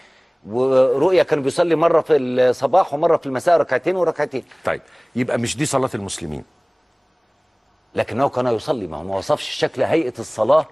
ورؤيا كان بيصلي مرة في الصباح ومرة في المساء ركعتين وركعتين. طيب يبقى مش دي صلاة المسلمين. لكنه كان يصلي ما هو ما وصفش شكل هيئة الصلاة.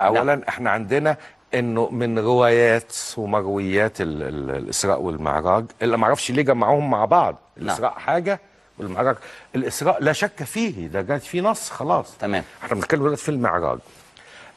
اولا إحنا عندنا إنه من روايات ومرويات ال ال الإسراء والمعراج. اللي ما أعرفش ليه جمعوهم مع بعض. الإسراء حاجة والمعراج. الإسراء لا شك فيه ده جات فيه نص خلاص. تمام. إحنا بنتكلم دلوقتي في المعراج.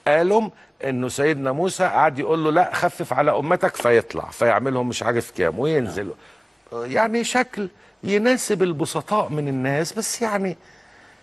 قالوا انه سيدنا موسى قعد يقول له لا خفف على أمتك فيطلع فيعملهم مش عارف كام وينزل. يعني شكل يناسب البسطاء من الناس بس يعني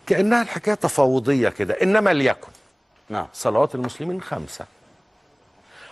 كأنها الحكاية تفاوضية كده. إنما ليكن. نعم. صلوات المسلمين خمسة.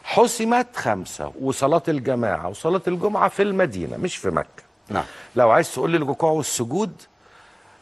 حسمت خمسة وصلاة الجماعة وصلاة الجمعة في المدينة مش في مكة. نعم. لو عايز تقول لي الركوع والسجود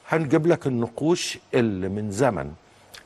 هنجيب لك النقوش اللي من زمن.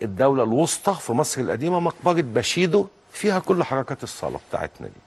الدولة الوسطى في مصر القديمة مقبرة بشيدو فيها كل حركات الصلاة بتاعتنا دي.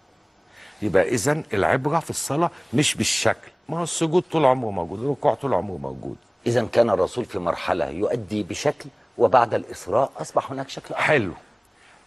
يبقى إذا العبرة في الصلاة مش بالشكل. ما هو السجود طول عمره موجود الركوع طول عمره موجود. اذا كان الرسول في مرحلة يؤدي بشكل وبعد الإسراء أصبح هناك شكل آخر. حلو.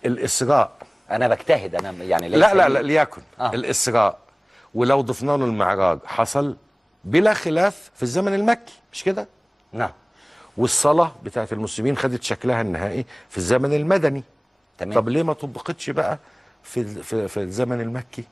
الإسراء. أنا بجتهد أنا يعني ليس لا لا لا ليكن. آه. الإسراء. ولو ضفنا له المعراج حصل بلا خلاف في الزمن المكي مش كده؟ نعم. والصلاة بتاعت المسلمين خدت شكلها النهائي في الزمن المدني. تمام. طب ليه ما طبقتش بقى في في, في الزمن المكي؟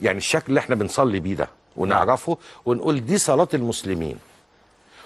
يعني الشكل اللي إحنا بنصلي بيه ده ونعرفه ونقول دي صلاة المسلمين.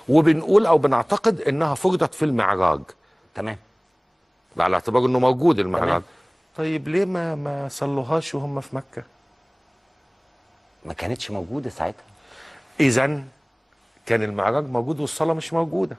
وبنقول أو بنعتقد إنها فرضت في المعراج. تمام. على اعتبار إنه موجود المعراج. تمام. طيب ليه ما ما صلوهاش وهم في مكة؟ ما كانتش موجودة ساعتها. اذا كان المعراج موجود والصلاة مش موجودة.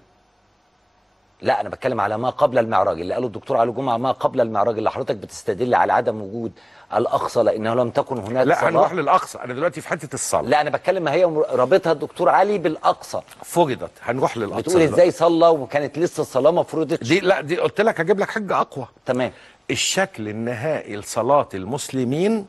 لا أنا بتكلم على ما قبل المعراج. اللي قاله الدكتور علي جمعة ما قبل المعراج اللي حضرتك بتستدل على عدم وجود الأقصى لأنه لم تكن هناك لا صلاة. هنروح للأقصى. أنا دلوقتي في حتة الصلاة. لا أنا بتكلم ما هي رابطها الدكتور علي بالأقصى. فرضت هنروح للأقصى بتقول دلوقتي. إزاي صلى وكانت لسه الصلاة ما فرضتش؟ دي لا دي قلت لك هجيب لك حاجة أقوى. تمام. الشكل النهائي لصلاة المسلمين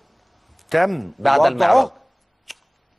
تم بعد وضعه المعراج.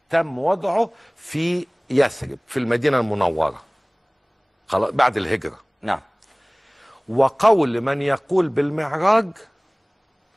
تم وضعه في يثرب في المدينة المنورة. خلاص بعد الهجرة. نعم. وقول من يقول بالمعراج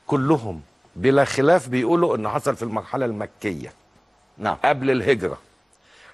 كلهم بلا خلاف بيقولوا إنه حصل في المرحلة المكية. نعم. قبل الهجرة.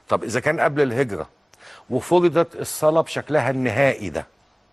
طب إذا كان قبل الهجرة وفرضت الصلاة بشكلها النهائي ده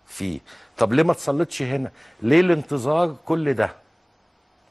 فيه طب ليه ما تصلتش هنا؟ ليه الانتظار كل ده؟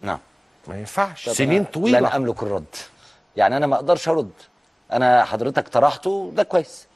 نعم. ما ينفعش. سنين أنا طويلة. لا املك الرد. يعني أنا ما أقدرش أرد. أنا حضرتك طرحته ده كويس.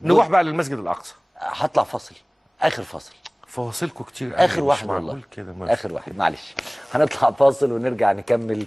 نروح بقى للمسجد الأقصى. هطلع فاصل آخر فاصل. فواصلكم كتير قوي، آخر مش واحد معقول والله. كده آخر واحد معلش. هنطلع فاصل ونرجع نكمل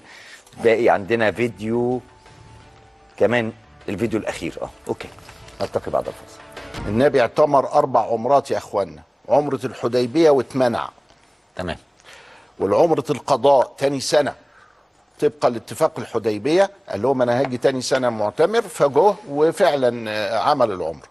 باقي عندنا فيديو كمان الفيديو الأخير. آه أوكي. نلتقي بعد الفاصل. النبي اعتمر أربع عمرات يا اخوانا عمرة الحديبية واتمنع. تمام. والعمرة القضاء تاني سنة. طبقا لاتفاق الحديبية قال لهم أنا هاجي تاني سنة معتمر فجوه وفعلا آه، عمل العمره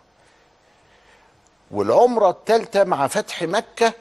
والعمرة الثالثة مع فتح مكة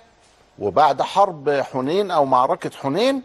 وبعد حرب حنين أو معركة حنين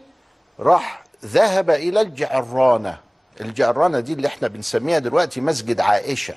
راح ذهب إلى الجعرانة. الجعرانة دي اللي إحنا بنسميها دلوقتي مسجد عائشة.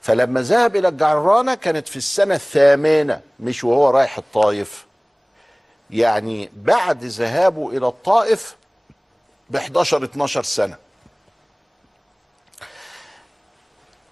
فلما ذهب إلى الجعرانة كانت في السنة الثامنة مش وهو رايح الطائف. يعني بعد ذهابه إلى الطائف ب 11 12 سنة.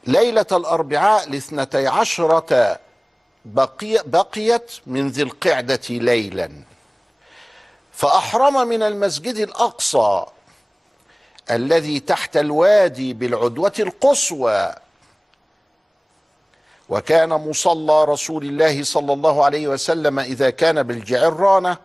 ليلة الأربعاء لاثنتي عشرة بقي بقيت من ذي القعدة ليلا. فأحرم من المسجد الأقصى الذي تحت الوادي بالعدوة القصوى. وكان مصلى رسول الله صلى الله عليه وسلم إذا كان بالجعرانة.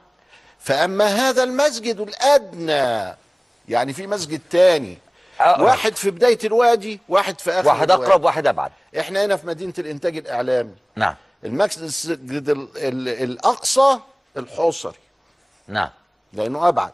فأما هذا المسجد الأدنى يعني في مسجد تاني. أقرب. واحد في بداية الوادي واحد في آخر واحد الوادي. اقرب واحد أبعد. إحنا هنا في مدينة الإنتاج الإعلامي. نعم. المسجد ال- ال- الأقصى الحصري نعم. لأنه أبعد.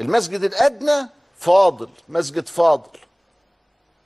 المسجد الأدنى فاضل مسجد فاضل.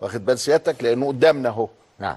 واخد بال سيادتك؟ لأنه قدامنا أهو. نعم.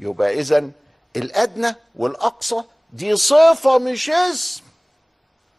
يبقى إذا الأدنى والأقصى دي صفة مش اسم.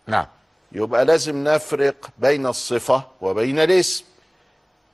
نعم. يبقى لازم نفرق بين الصفة وبين الاسم.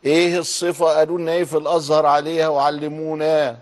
إيه الصفة؟ قالوا لنا إيه في الأزهر عليها وعلمونا.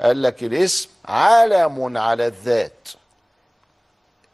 قال لك الاسم علم على الذات.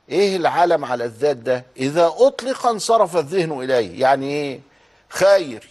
إيه العلم على الذات ده؟ إذا أطلق انصرف الذهن إليه. يعني إيه؟ خيري.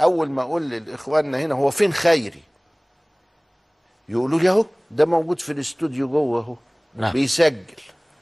أول ما أقول لاخواننا هنا هو فين خيري؟ يقولوا لي أهو ده موجود في الاستوديو جوه أهو. نعم. بيسجل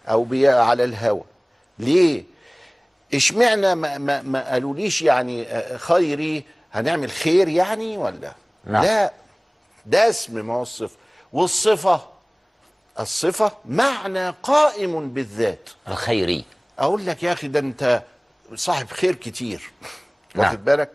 أو بي على الهوا ليه؟ اشمعنى ما, ما, ما قالوليش يعني آه، خيري هنعمل خير يعني ولا؟ نعم. لا. ده اسم ما هو الصفه والصفة؟ الصفة معنى قائم بالذات. الخيري. أقول لك يا أخي ده أنت صاحب خير كتير. نعم. واخد بالك؟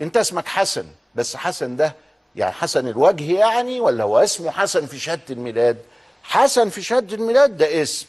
أنت اسمك حسن بس حسن ده يعني حسن الوجه يعني ولا هو اسمه حسن في شهادة الميلاد؟ حسن في شهادة الميلاد ده اسم.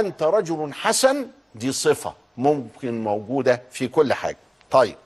أنت رجل حسن دي صفة ممكن موجودة في كل حاجة. طيب.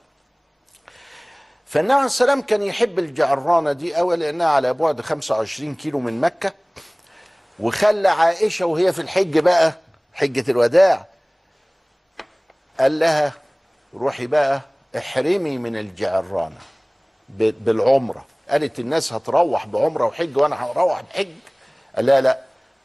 فالنبي عليه السلام كان يحب الجعرانة دي قوي لأنها على بعد 25 كيلو من مكة. وخلى عائشة وهي في الحج بقى حجة الوداع قال لها روحي بقى احرمي من الجعرانة بالعمرة. قالت الناس هتروح بعمرة وحج وأنا هروح بحج. قال لا لا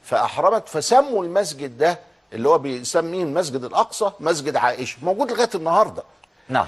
فأحرمت فسموا المسجد ده اللي هو بيسميه المسجد الأقصى مسجد عائشة موجود لغاية النهارده. نعم.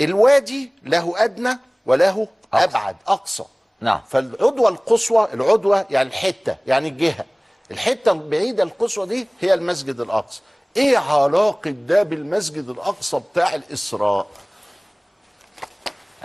الوادي له أدنى وله أقصى. أبعد أقصى. نعم. فالعدوى القصوى العدوى يعني الحتة يعني الجهة. الحتة البعيدة القصوى دي هي المسجد الأقصى. إيه علاقة ده بالمسجد الأقصى بتاع الإسراء؟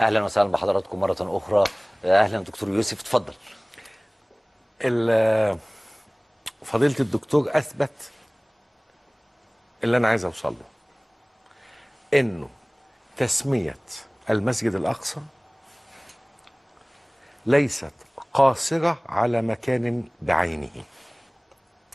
أهلا وسهلا بحضراتكم مرة أخرى. أهلا دكتور يوسف اتفضل. فضيلة الدكتور أثبت اللي أنا عايز أوصل له إنه تسمية المسجد الأقصى ليست قاصرة على مكان بعينه.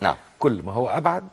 نعم. كل ما هو أبعد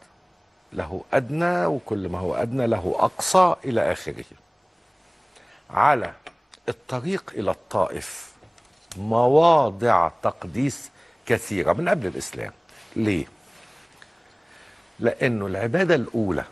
له أدنى وكل ما هو أدنى له أقصى إلى آخره. على الطريق إلى الطائف مواضع تقديس كثيرة من قبل الإسلام. ليه؟ لأنه العبادة الأولى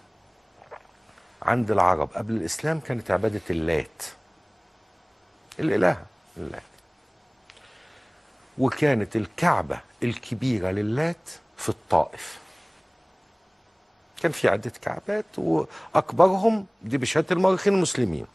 عند العرب قبل الإسلام كانت عبادة اللات. الإله اللات. وكانت الكعبة الكبيرة للات في الطائف. كان في عدة كعبات وأكبرهم دي بشهادة المؤرخين المسلمين.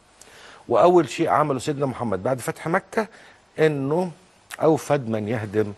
وأول شيء عمله سيدنا محمد بعد فتح مكة إنه أوفد من يهدم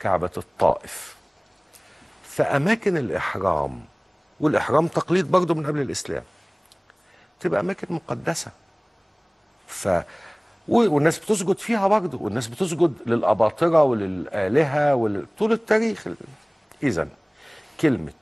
كعبة الطائف. فأماكن الإحرام والإحرام تقليد برضه من قبل الإسلام. تبقى أماكن مقدسة. ف والناس بتسجد فيها برضه والناس بتسجد للأباطرة وللآلهة ول... طول التاريخ. إذا كلمة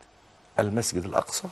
المسجد الأقصى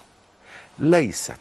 ليست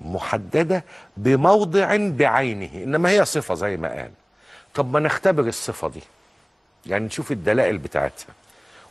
محددة بموضع بعينه إنما هي صفة زي ما قال. طب ما نختبر الصفة دي. يعني نشوف الدلائل بتاعتها.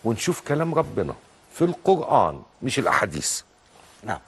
ونشوف كلام ربنا في القرآن مش الأحاديث. نعم.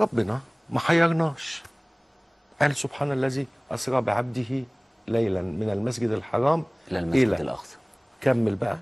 ربنا ما حيرناش. قال سبحان الذي أسرى بعبده ليلا من المسجد الحرام إلى المسجد الأقصى. كمل بقى.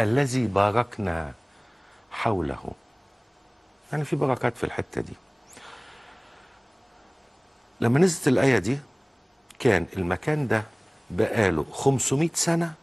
الذي باركنا حوله. يعني في بركات في الحتة دي. لما نزلت الآية دي كان المكان ده بقاله 500 سنة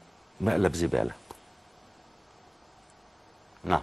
مقلب زبالة. نعم.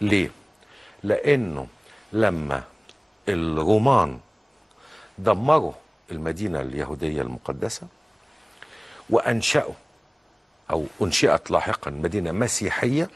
ليه؟ لأنه لما الرومان دمروا المدينة اليهودية المقدسة وأنشأوا أو أنشئت لاحقا مدينة مسيحية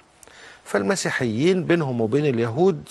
فالمسيحيين بينهم وبين اليهود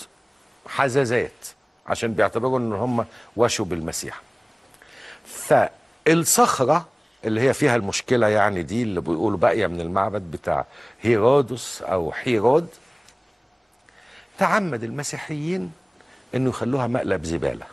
حزازات عشان بيعتبروا إن هم وشوا بالمسيح. فالصخرة اللي هي فيها المشكلة يعني دي اللي بيقولوا باقية من المعبد بتاع هيرودس أو هيرود تعمد المسيحيين إنه يخلوها مقلب زبالة.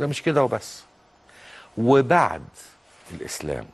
ده مش كده وبس. وبعد الإسلام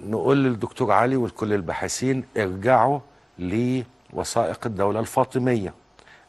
نقول للدكتور علي ولكل الباحثين ارجعوا لوثائق الدولة الفاطمية.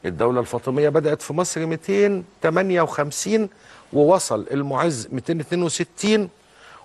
الدولة الفاطمية بدأت في مصر 258 ووصل المعز 262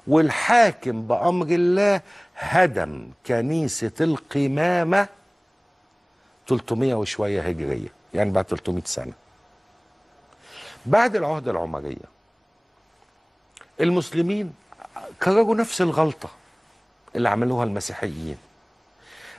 والحاكم بأمر الله هدم كنيسة القمامة 300 وشوية هجرية يعني بعد 300 سنة. بعد العهده العمرية المسلمين كرروا نفس الغلطة اللي عملوها المسيحيين.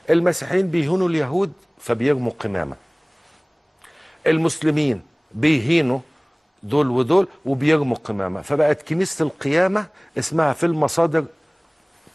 المسيحيين بيهونوا اليهود فبيرموا قمامة. المسلمين بيهينوا دول ودول وبيرموا قمامة. فبقت كنيسة القيامة اسمها في المصادر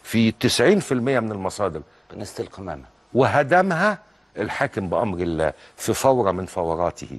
في 90% من المصادر. كنيسة القمامة. وهدمها الحاكم بأمر الله في فورة من فوراته.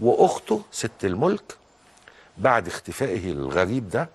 وأخته ست الملك بعد اختفائه الغريب ده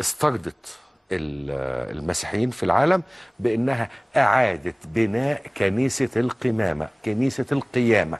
استردت ال- المسيحيين في العالم بأنها أعادت بناء كنيسة القمامة كنيسة القيامة.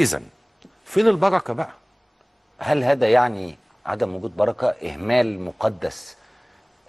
اذا فين البركة بقى؟ هل هذا يعني عدم وجود بركة؟ إهمال مقدس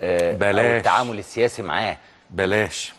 آه، أو بلاش. التعامل السياسي معاه. بلاش.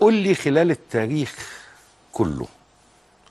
قول لي خلال التاريخ كله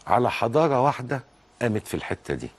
على حضارة واحدة قامت في الحتة دي.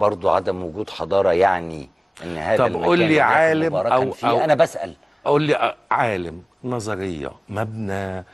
برضو عدم وجود حضارة يعني إن هذا طب المكان قول لي عالم أو- فيه. أو- أنا بسأل. أقول لي عالم نظرية مبنى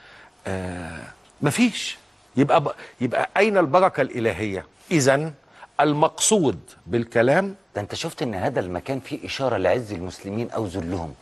آه مفيش. يبقى ب... يبقى أين البركة الإلهية؟ اذا المقصود بالكلام ده أنت شفت إن هذا المكان فيه إشارة لعز المسلمين أو ذلهم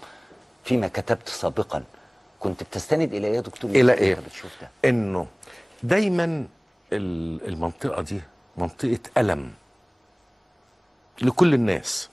فيما كتبت سابقا. كنت بتستند إلى إيه يا دكتور؟ إلى إيه؟ بتشوف ده. إنه دايما ال- المنطقة دي منطقة ألم لكل الناس.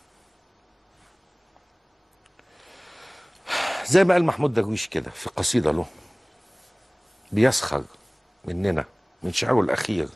زي ما قال محمود درويش كده في قصيدة له بيسخر مننا من شعره الأخير.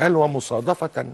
قال ومصادفة.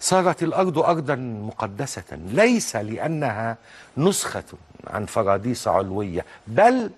صارت الأرض ارضا مقدسة ليس لأنها نسخة عن فراديس علوية بل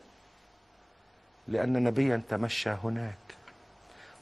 لأن نبيا تمشى هناك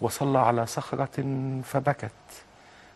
وصلى على صخرة فبكت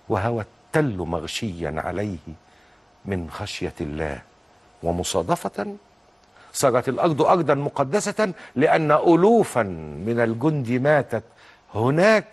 وهوى التل مغشيا عليه من خشية الله. ومصادفة صارت الأرض أرضا مقدسة لأن ألوفا من الجند ماتت. هناك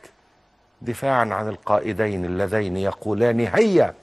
دفاعا عن القائدين اللذين يقولان هيا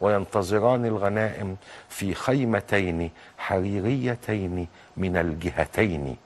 وينتظران الغنائم في خيمتين حريريتين من الجهتين.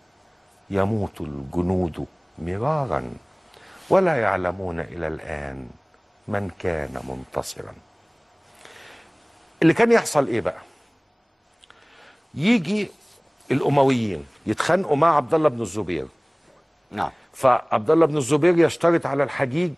يموت الجنود مرارا ولا يعلمون إلى الآن من كان منتصرا. اللي كان يحصل إيه بقى؟ يجي الأمويين. يتخانقوا مع عبد الله بن الزبير. نعم. فعبد الله بن الزبير يشترط على الحجيج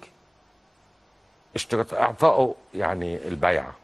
اشترط اعطائه يعني البيعة.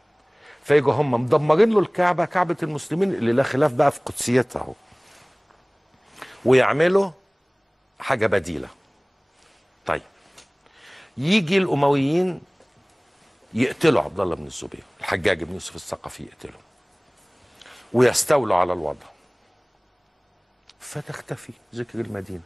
فيجوا هم مدمرين له الكعبة كعبة المسلمين اللي لا خلاف بقى في قدسيتها اهو ويعملوا حاجة بديلة. طيب. يجي الأمويين يقتلوا عبد الله بن الزبير. الحجاج بن يوسف الثقفي يقتله ويستولوا على الوضع. فتختفي. ذكر المدينة.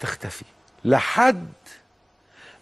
تختفي. لحد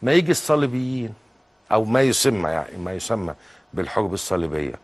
ما يجي الصليبيين أو ما يسمى يعني ما يسمى بالحروب الصليبية.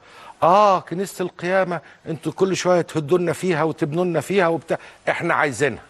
آه كنيسة القيامة أنتوا كل شوية تهدوا لنا فيها وتبنوا لنا فيها وبتاع. إحنا عايزينها.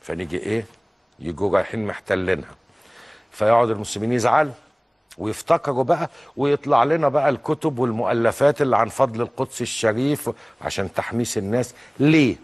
فنيجي إيه؟ يجوا رايحين محتلينها. فيقعد المسلمين يزعلوا ويفتكروا بقى ويطلع لنا بقى الكتب والمؤلفات اللي عن فضل القدس الشريف عشان تحميس الناس. ليه؟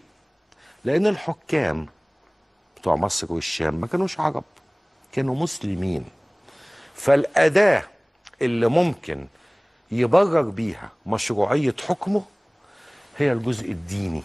لأن الحكام بتوع مصر والشام ما كانوش عرب كانوا مسلمين. فالأداة اللي ممكن يبرر بيها مشروعية حكمه هي الجزء الديني.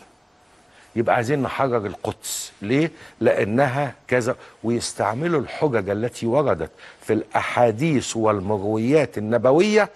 يبقى عايزين نحرر القدس. ليه؟ لأنها كذا ويستعملوا الحجج التي وردت في الأحاديث والمرويات النبوية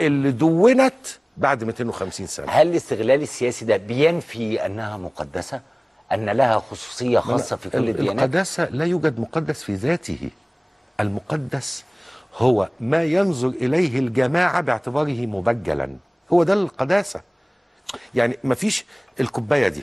اللي دونت بعد 250 سنة. هل الاستغلال السياسي ده بينفي أنها مقدسة؟ أن لها خصوصية خاصة في كل ال- الديانات القداسة لا يوجد مقدس في ذاته. المقدس هو ما ينظر إليه الجماعة باعتباره مبجلا. هو ده القداسة. يعني مفيش الكوباية دي.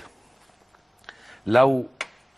لو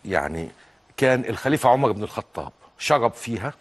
يعني كان الخليفة عمر بن الخطاب شرب فيها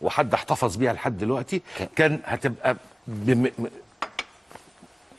وحد احتفظ بيها لحد دلوقتي كان هتبقى بم...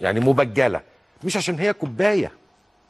يعني مبجلة. مش عشان هي كوباية.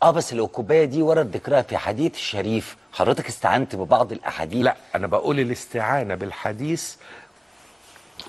آه بس لو الكوبايه دي ورد ذكرها في حديث الشريف. حضرتك استعنت ببعض الأحاديث. لا أنا بقول الاستعانة بالحديث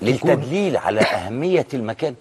للتدليل على أهمية المكان.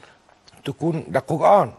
تكون ده قرآن.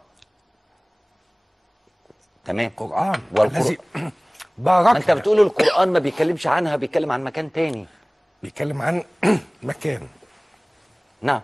تمام. قرآن. والقر- الذي ما بارك انت بتقول القرآن ما بيتكلمش عنها بيتكلم عن مكان تاني. بيتكلم عن مكان. نعم.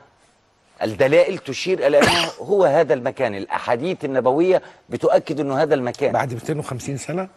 الدلائل تشير إلى أنه هو هذا المكان. الأحاديث النبوية بتؤكد أنه هذا المكان. بعد 250 سنة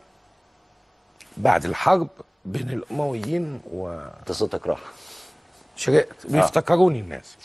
بعد الحرب بين الأمويين و صوتك راح. شرقت. بيفتكروني الناس.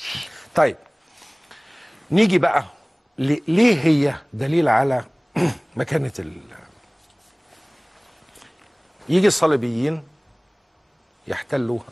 طيب نيجي بقى ليه هي دليل على مكانة ال؟ يجي الصليبيين يحتلوها.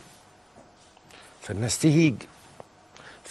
فالناس تهيج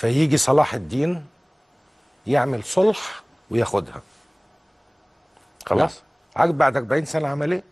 فيجي صلاح الدين يعمل صلح وياخدها. خلاص؟ عارف بعد 40 سنة عمل إيه؟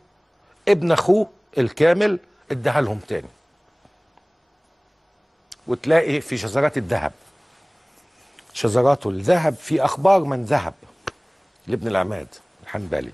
ابن أخوه الكامل اداها لهم تاني. وتلاقي في شذرات الذهب. شذرات الذهب في أخبار من ذهب. لابن العماد الحنبلي.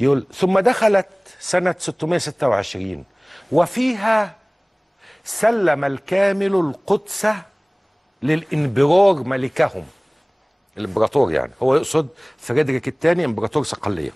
يقول ثم دخلت سنة 626 وفيها سلم الكامل القدس للإنبرور ملكهم. الإمبراطور يعني. هو يقصد فريدريك الثاني إمبراطور صقلية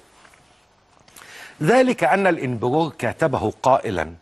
ذلك أن الإنبرور كاتبه قائلا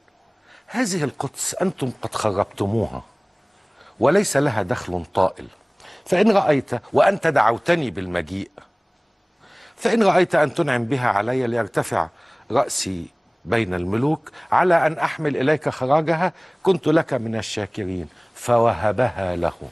هذه القدس أنتم قد خربتموها وليس لها دخل طائل. فإن رأيت وأنت دعوتني بالمجيء فإن رأيت أن تنعم بها علي ليرتفع رأسي بين الملوك على أن أحمل إليك خراجها كنت لك من الشاكرين. فوهبها له.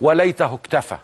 وليته اكتفى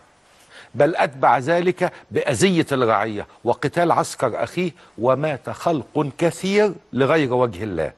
بل أتبع ذلك بأذية الرعية وقتال عسكر أخيه ومات خلق كثير لغير وجه الله.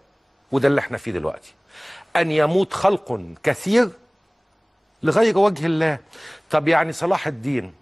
وده اللي إحنا فيه دلوقتي. أن يموت خلق كثير لغير وجه الله. طب يعني صلاح الدين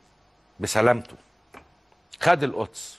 بسلامته خد القدس.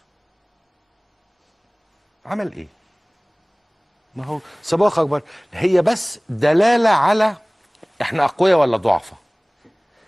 عمل إيه؟ ما هو؟ صباح خبر هي بس دلالة على إحنا أقوياء ولا ضعفاء؟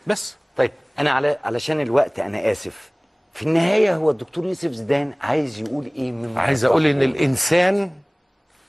بس. طيب أنا على علشان الوقت أنا آسف. في النهاية هو الدكتور يوسف زيدان عايز يقول إيه من عايز أقول إن الإنسان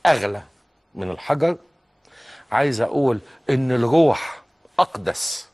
أغلى من الحجر. عايز أقول إن الروح أقدس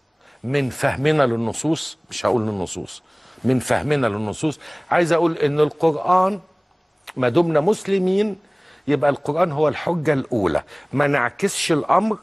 من فهمنا للنصوص. مش هقول للنصوص من فهمنا للنصوص. عايز أقول إن القرآن ما دمنا مسلمين يبقى القرآن هو الحجة الأولى. ما نعكسش الأمر.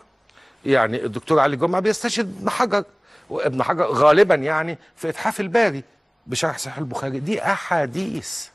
يعني الدكتور علي جمعة بيستشهد ابن حجر وابن حجر غالبا يعني في إتحاف الباري بشرح صحيح البخاري. دي أحاديث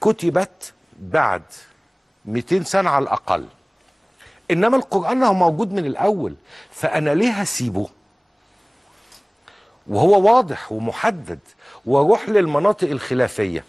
كتبت بعد 200 سنة على الأقل. إنما القرآن هو موجود من الأول فأنا ليه هسيبه؟ وهو واضح ومحدد وأروح للمناطق الخلافية.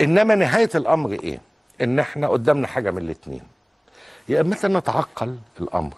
إنما نهاية الأمر إيه؟ إن إحنا قدامنا حاجة من الاتنين. يا إما نتعقل الأمر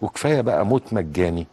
وكفاية بقى موت مجاني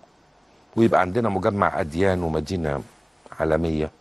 ويبقى عندنا مجمع أديان ومدينة عالمية.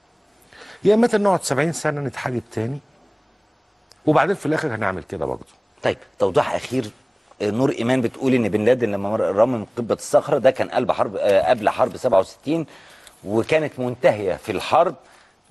يا إما نقعد 70 سنة نتحارب تاني وبعدين في الآخر هنعمل كده برضه. طيب توضيح أخير. آه، نور إيمان بتقول إن بن لادن لما من قبة الصخرة ده كان قلب حرب آه، قبل حرب 67 وكانت منتهية في الحرب.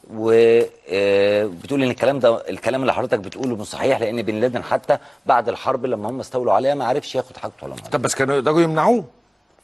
وبتقول إن الكلام ده الكلام اللي حضرتك بتقوله مش صحيح لأن بن لادن حتى بعد الحرب لما هم استولوا عليها ما عرفش ياخد حاجته ولا ما طب بس كانوا يقدروا يمنعوه.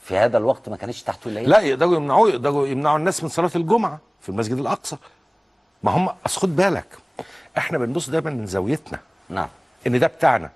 في هذا الوقت ما كانتش تحت ولايه لا يقدروا يمنعوه يقدروا يمنعوا الناس من صلاة الجمعة في المسجد الأقصى. ما هم أصل خد بالك إحنا بنبص دايما من زاويتنا. نعم. إن ده بتاعنا.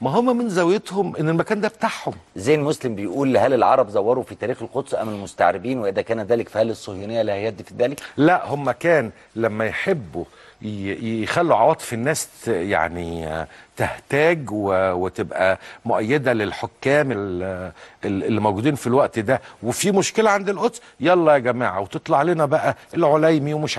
ما هم من زاويتهم إن المكان ده بتاعهم. زين مسلم بيقول هل العرب زوروا في تاريخ القدس أم المستعربين وإذا كان ذلك فهل الصهيونية لها يد في ذلك؟ لا هم كان لما يحبوا يخلوا عواطف الناس يعني تهتاج وتبقى مؤيدة للحكام ال- ال- اللي موجودين في الوقت ده. وفي مشكلة عند القدس يلا يا جماعة وتطلع لنا بقى العليمي ومش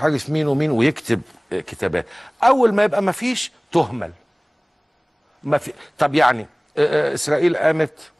عارف مين ومين ويكتب كتابات. أول ما يبقى ما فيش تهمل. ما في طب يعني آه، آه، إسرائيل قامت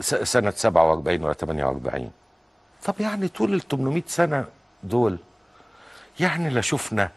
سنة 47 ولا 48 طب يعني طول ال 800 سنة دول يعني لا شفنا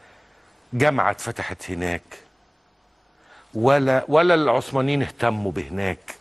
جامعة اتفتحت هناك ولا ولا العثمانيين اهتموا بهناك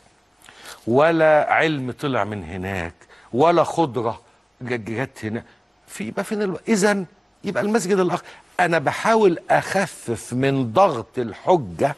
ولا علم طلع من هناك ولا خضرة جت هنا. في يبقى فين ألو... اذا يبقى المسجد الآخر أنا بحاول أخفف من ضغط الحجة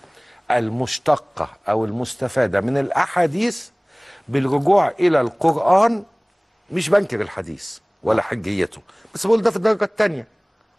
المشتقة أو المستفادة من الأحاديث بالرجوع إلى القرآن مش بنكر الحديث ولا حجيته بس بقول ده في الدرجة الثانية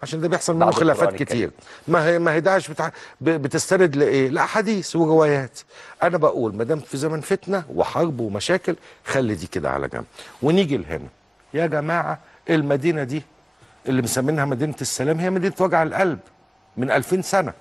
عشان ده بيحصل منه القرآن خلافات. كتير ما هي ما هي داعش بتاع بتستند لإيه؟ لأحاديث وروايات. أنا بقول ما دام في زمن فتنة وحرب ومشاكل خلي دي كده على جنب ونيجي لهنا. يا جماعة المدينة دي اللي مسمينها مدينة السلام هي مدينة وجع القلب من 2000 سنة.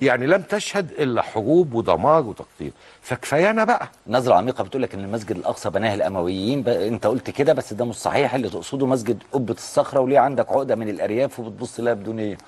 يعني لم تشهد إلا حروب ودمار وتقطيع. فكفايانا بقى. نظرة عميقة بتقول لك إن المسجد الأقصى بناه الأمويين. ب... أنت قلت كده بس ده مش صحيح. اللي تقصده مسجد قبة الصخرة وليه عندك عقدة من الأرياف وبتبص لها بدونية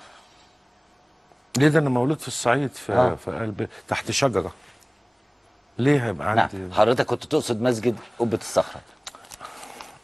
ليه ده أنا مولود في الصعيد في, آه. في قلب تحت شجرة. ليه هيبقى نعم عندي؟ حضرتك كنت تقصد مسجد قبة الصخرة.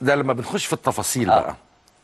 ده لما بنخش في التفاصيل آه. بقى.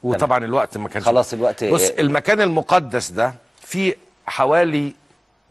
وطبعا الوقت ما كانش خلاص الوقت بص المكان المقدس ده فيه حوالي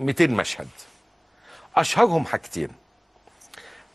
200 مشهد. أشهرهم حاجتين.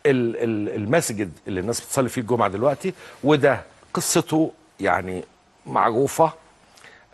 ال- ال- المسجد اللي الناس بتصلي فيه الجمعة دلوقتي وده قصته يعني معروفة.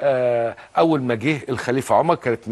آه، أول ما جه الخليفة عمر كانت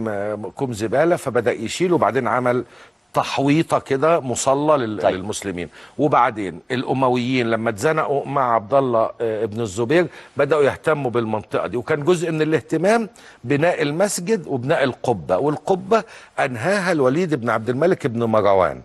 كوم زبالة فبدأ يشيل وبعدين عمل تحويطة كده مصلى طيب. للمسلمين. وبعدين الأمويين لما اتزنقوا مع عبد الله آه، ابن الزبير بدأوا يهتموا بالمنطقة دي. وكان جزء من الاهتمام بناء المسجد وبناء القبة. والقبة أنهاها الوليد بن عبد الملك بن مروان.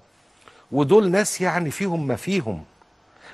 ودول ناس يعني فيهم ما فيهم.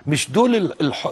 مش دول ال- الح...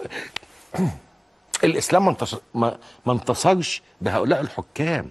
الإسلام ما انتصرش بهؤلاء الحكام.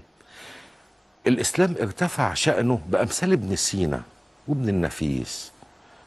الإسلام ارتفع شأنه بأمثال ابن سينا. وابن النفيس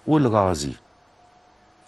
والغازي.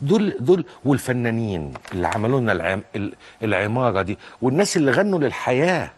دول دول والفنانين اللي عملوا لنا العم ال- العمارة دي والناس اللي غنوا للحياة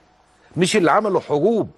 مش اللي عملوا حروب.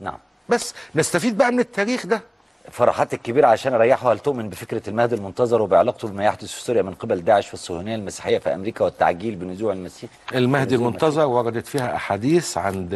نعم. بس نستفيد بقى من التاريخ ده. فرحات الكبيرة عشان اريحه هل تؤمن بفكرة المهدي المنتظر وبعلاقته بما يحدث في سوريا من قبل داعش والصهيونية المسيحية في أمريكا والتعجيل بنزوع المسيح؟ المهدي المنتظر وردت فيها أحاديث عند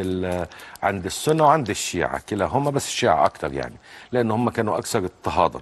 عند السنة وعند الشيعة كلاهما بس الشيعة أكتر يعني لأن هم كانوا أكثر اضطهادا.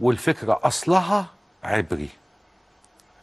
والفكرة أصلها عبري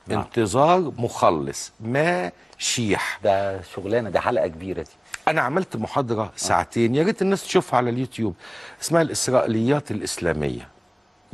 نعم. انتظار مخلص ما شيح. ده شغلانة دي حلقة كبيرة دي. أنا عملت محاضرة ساعتين يا ريت الناس تشوفها على اليوتيوب. اسمها الإسرائيليات الإسلامية.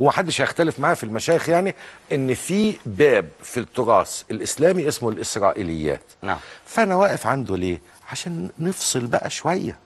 ومحدش هيختلف معايا في المشايخ يعني إن في باب في التراث الإسلامي اسمه الإسرائيليات. نعم. فأنا واقف عنده ليه؟ عشان نفصل بقى شوية.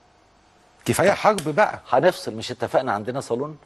كفاية حرب بقى. هنفصل مش اتفقنا عندنا صالون؟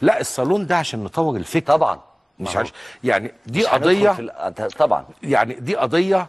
لا الصالون ده عشان نطور الفكر. طبعا. مش عش... يعني دي مش قضية في ال- طبعا. يعني دي قضية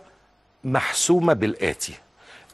محسومة بالآتي.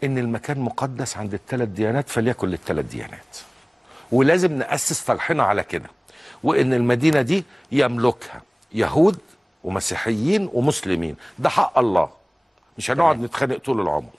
إن المكان مقدس عند الثلاث ديانات فليكن للثلاث ديانات. ولازم نأسس طرحنا على كده وإن المدينة دي يملكها يهود ومسيحيين ومسلمين. ده حق الله مش هنقعد. نتخانق طول العمر.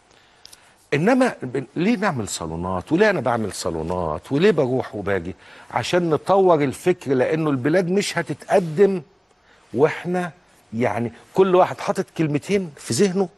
إنما ليه نعمل صالونات؟ وليه أنا بعمل صالونات؟ وليه بروح وباجي؟ عشان نطور الفكر لأنه البلاد مش هتتقدم وإحنا يعني كل واحد حاطط كلمتين في ذهنه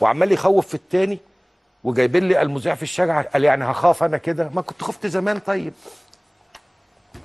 وعمال يخوف في التاني. وجايبين لي المذيع في الشارع قال يعني هخاف أنا كده. ما كنت خفت زمان طيب.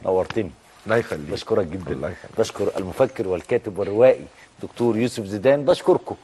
نورتني. الله يخليك. بشكرك جدا. الله يخليك. بشكر المفكر والكاتب والروائي دكتور يوسف زيدان. بشكركم.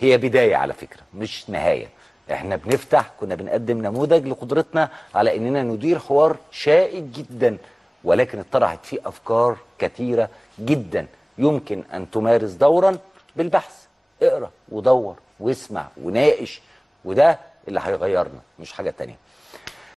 هي بداية على فكرة مش نهاية. إحنا بنفتح كنا بنقدم نموذج لقدرتنا على إننا ندير حوار شائك جدا ولكن اتطرحت فيه أفكار كثيرة جدا. يمكن أن تمارس دورا بالبحث. اقرأ ودور واسمع وناقش وده اللي هيغيرنا مش حاجة تانية.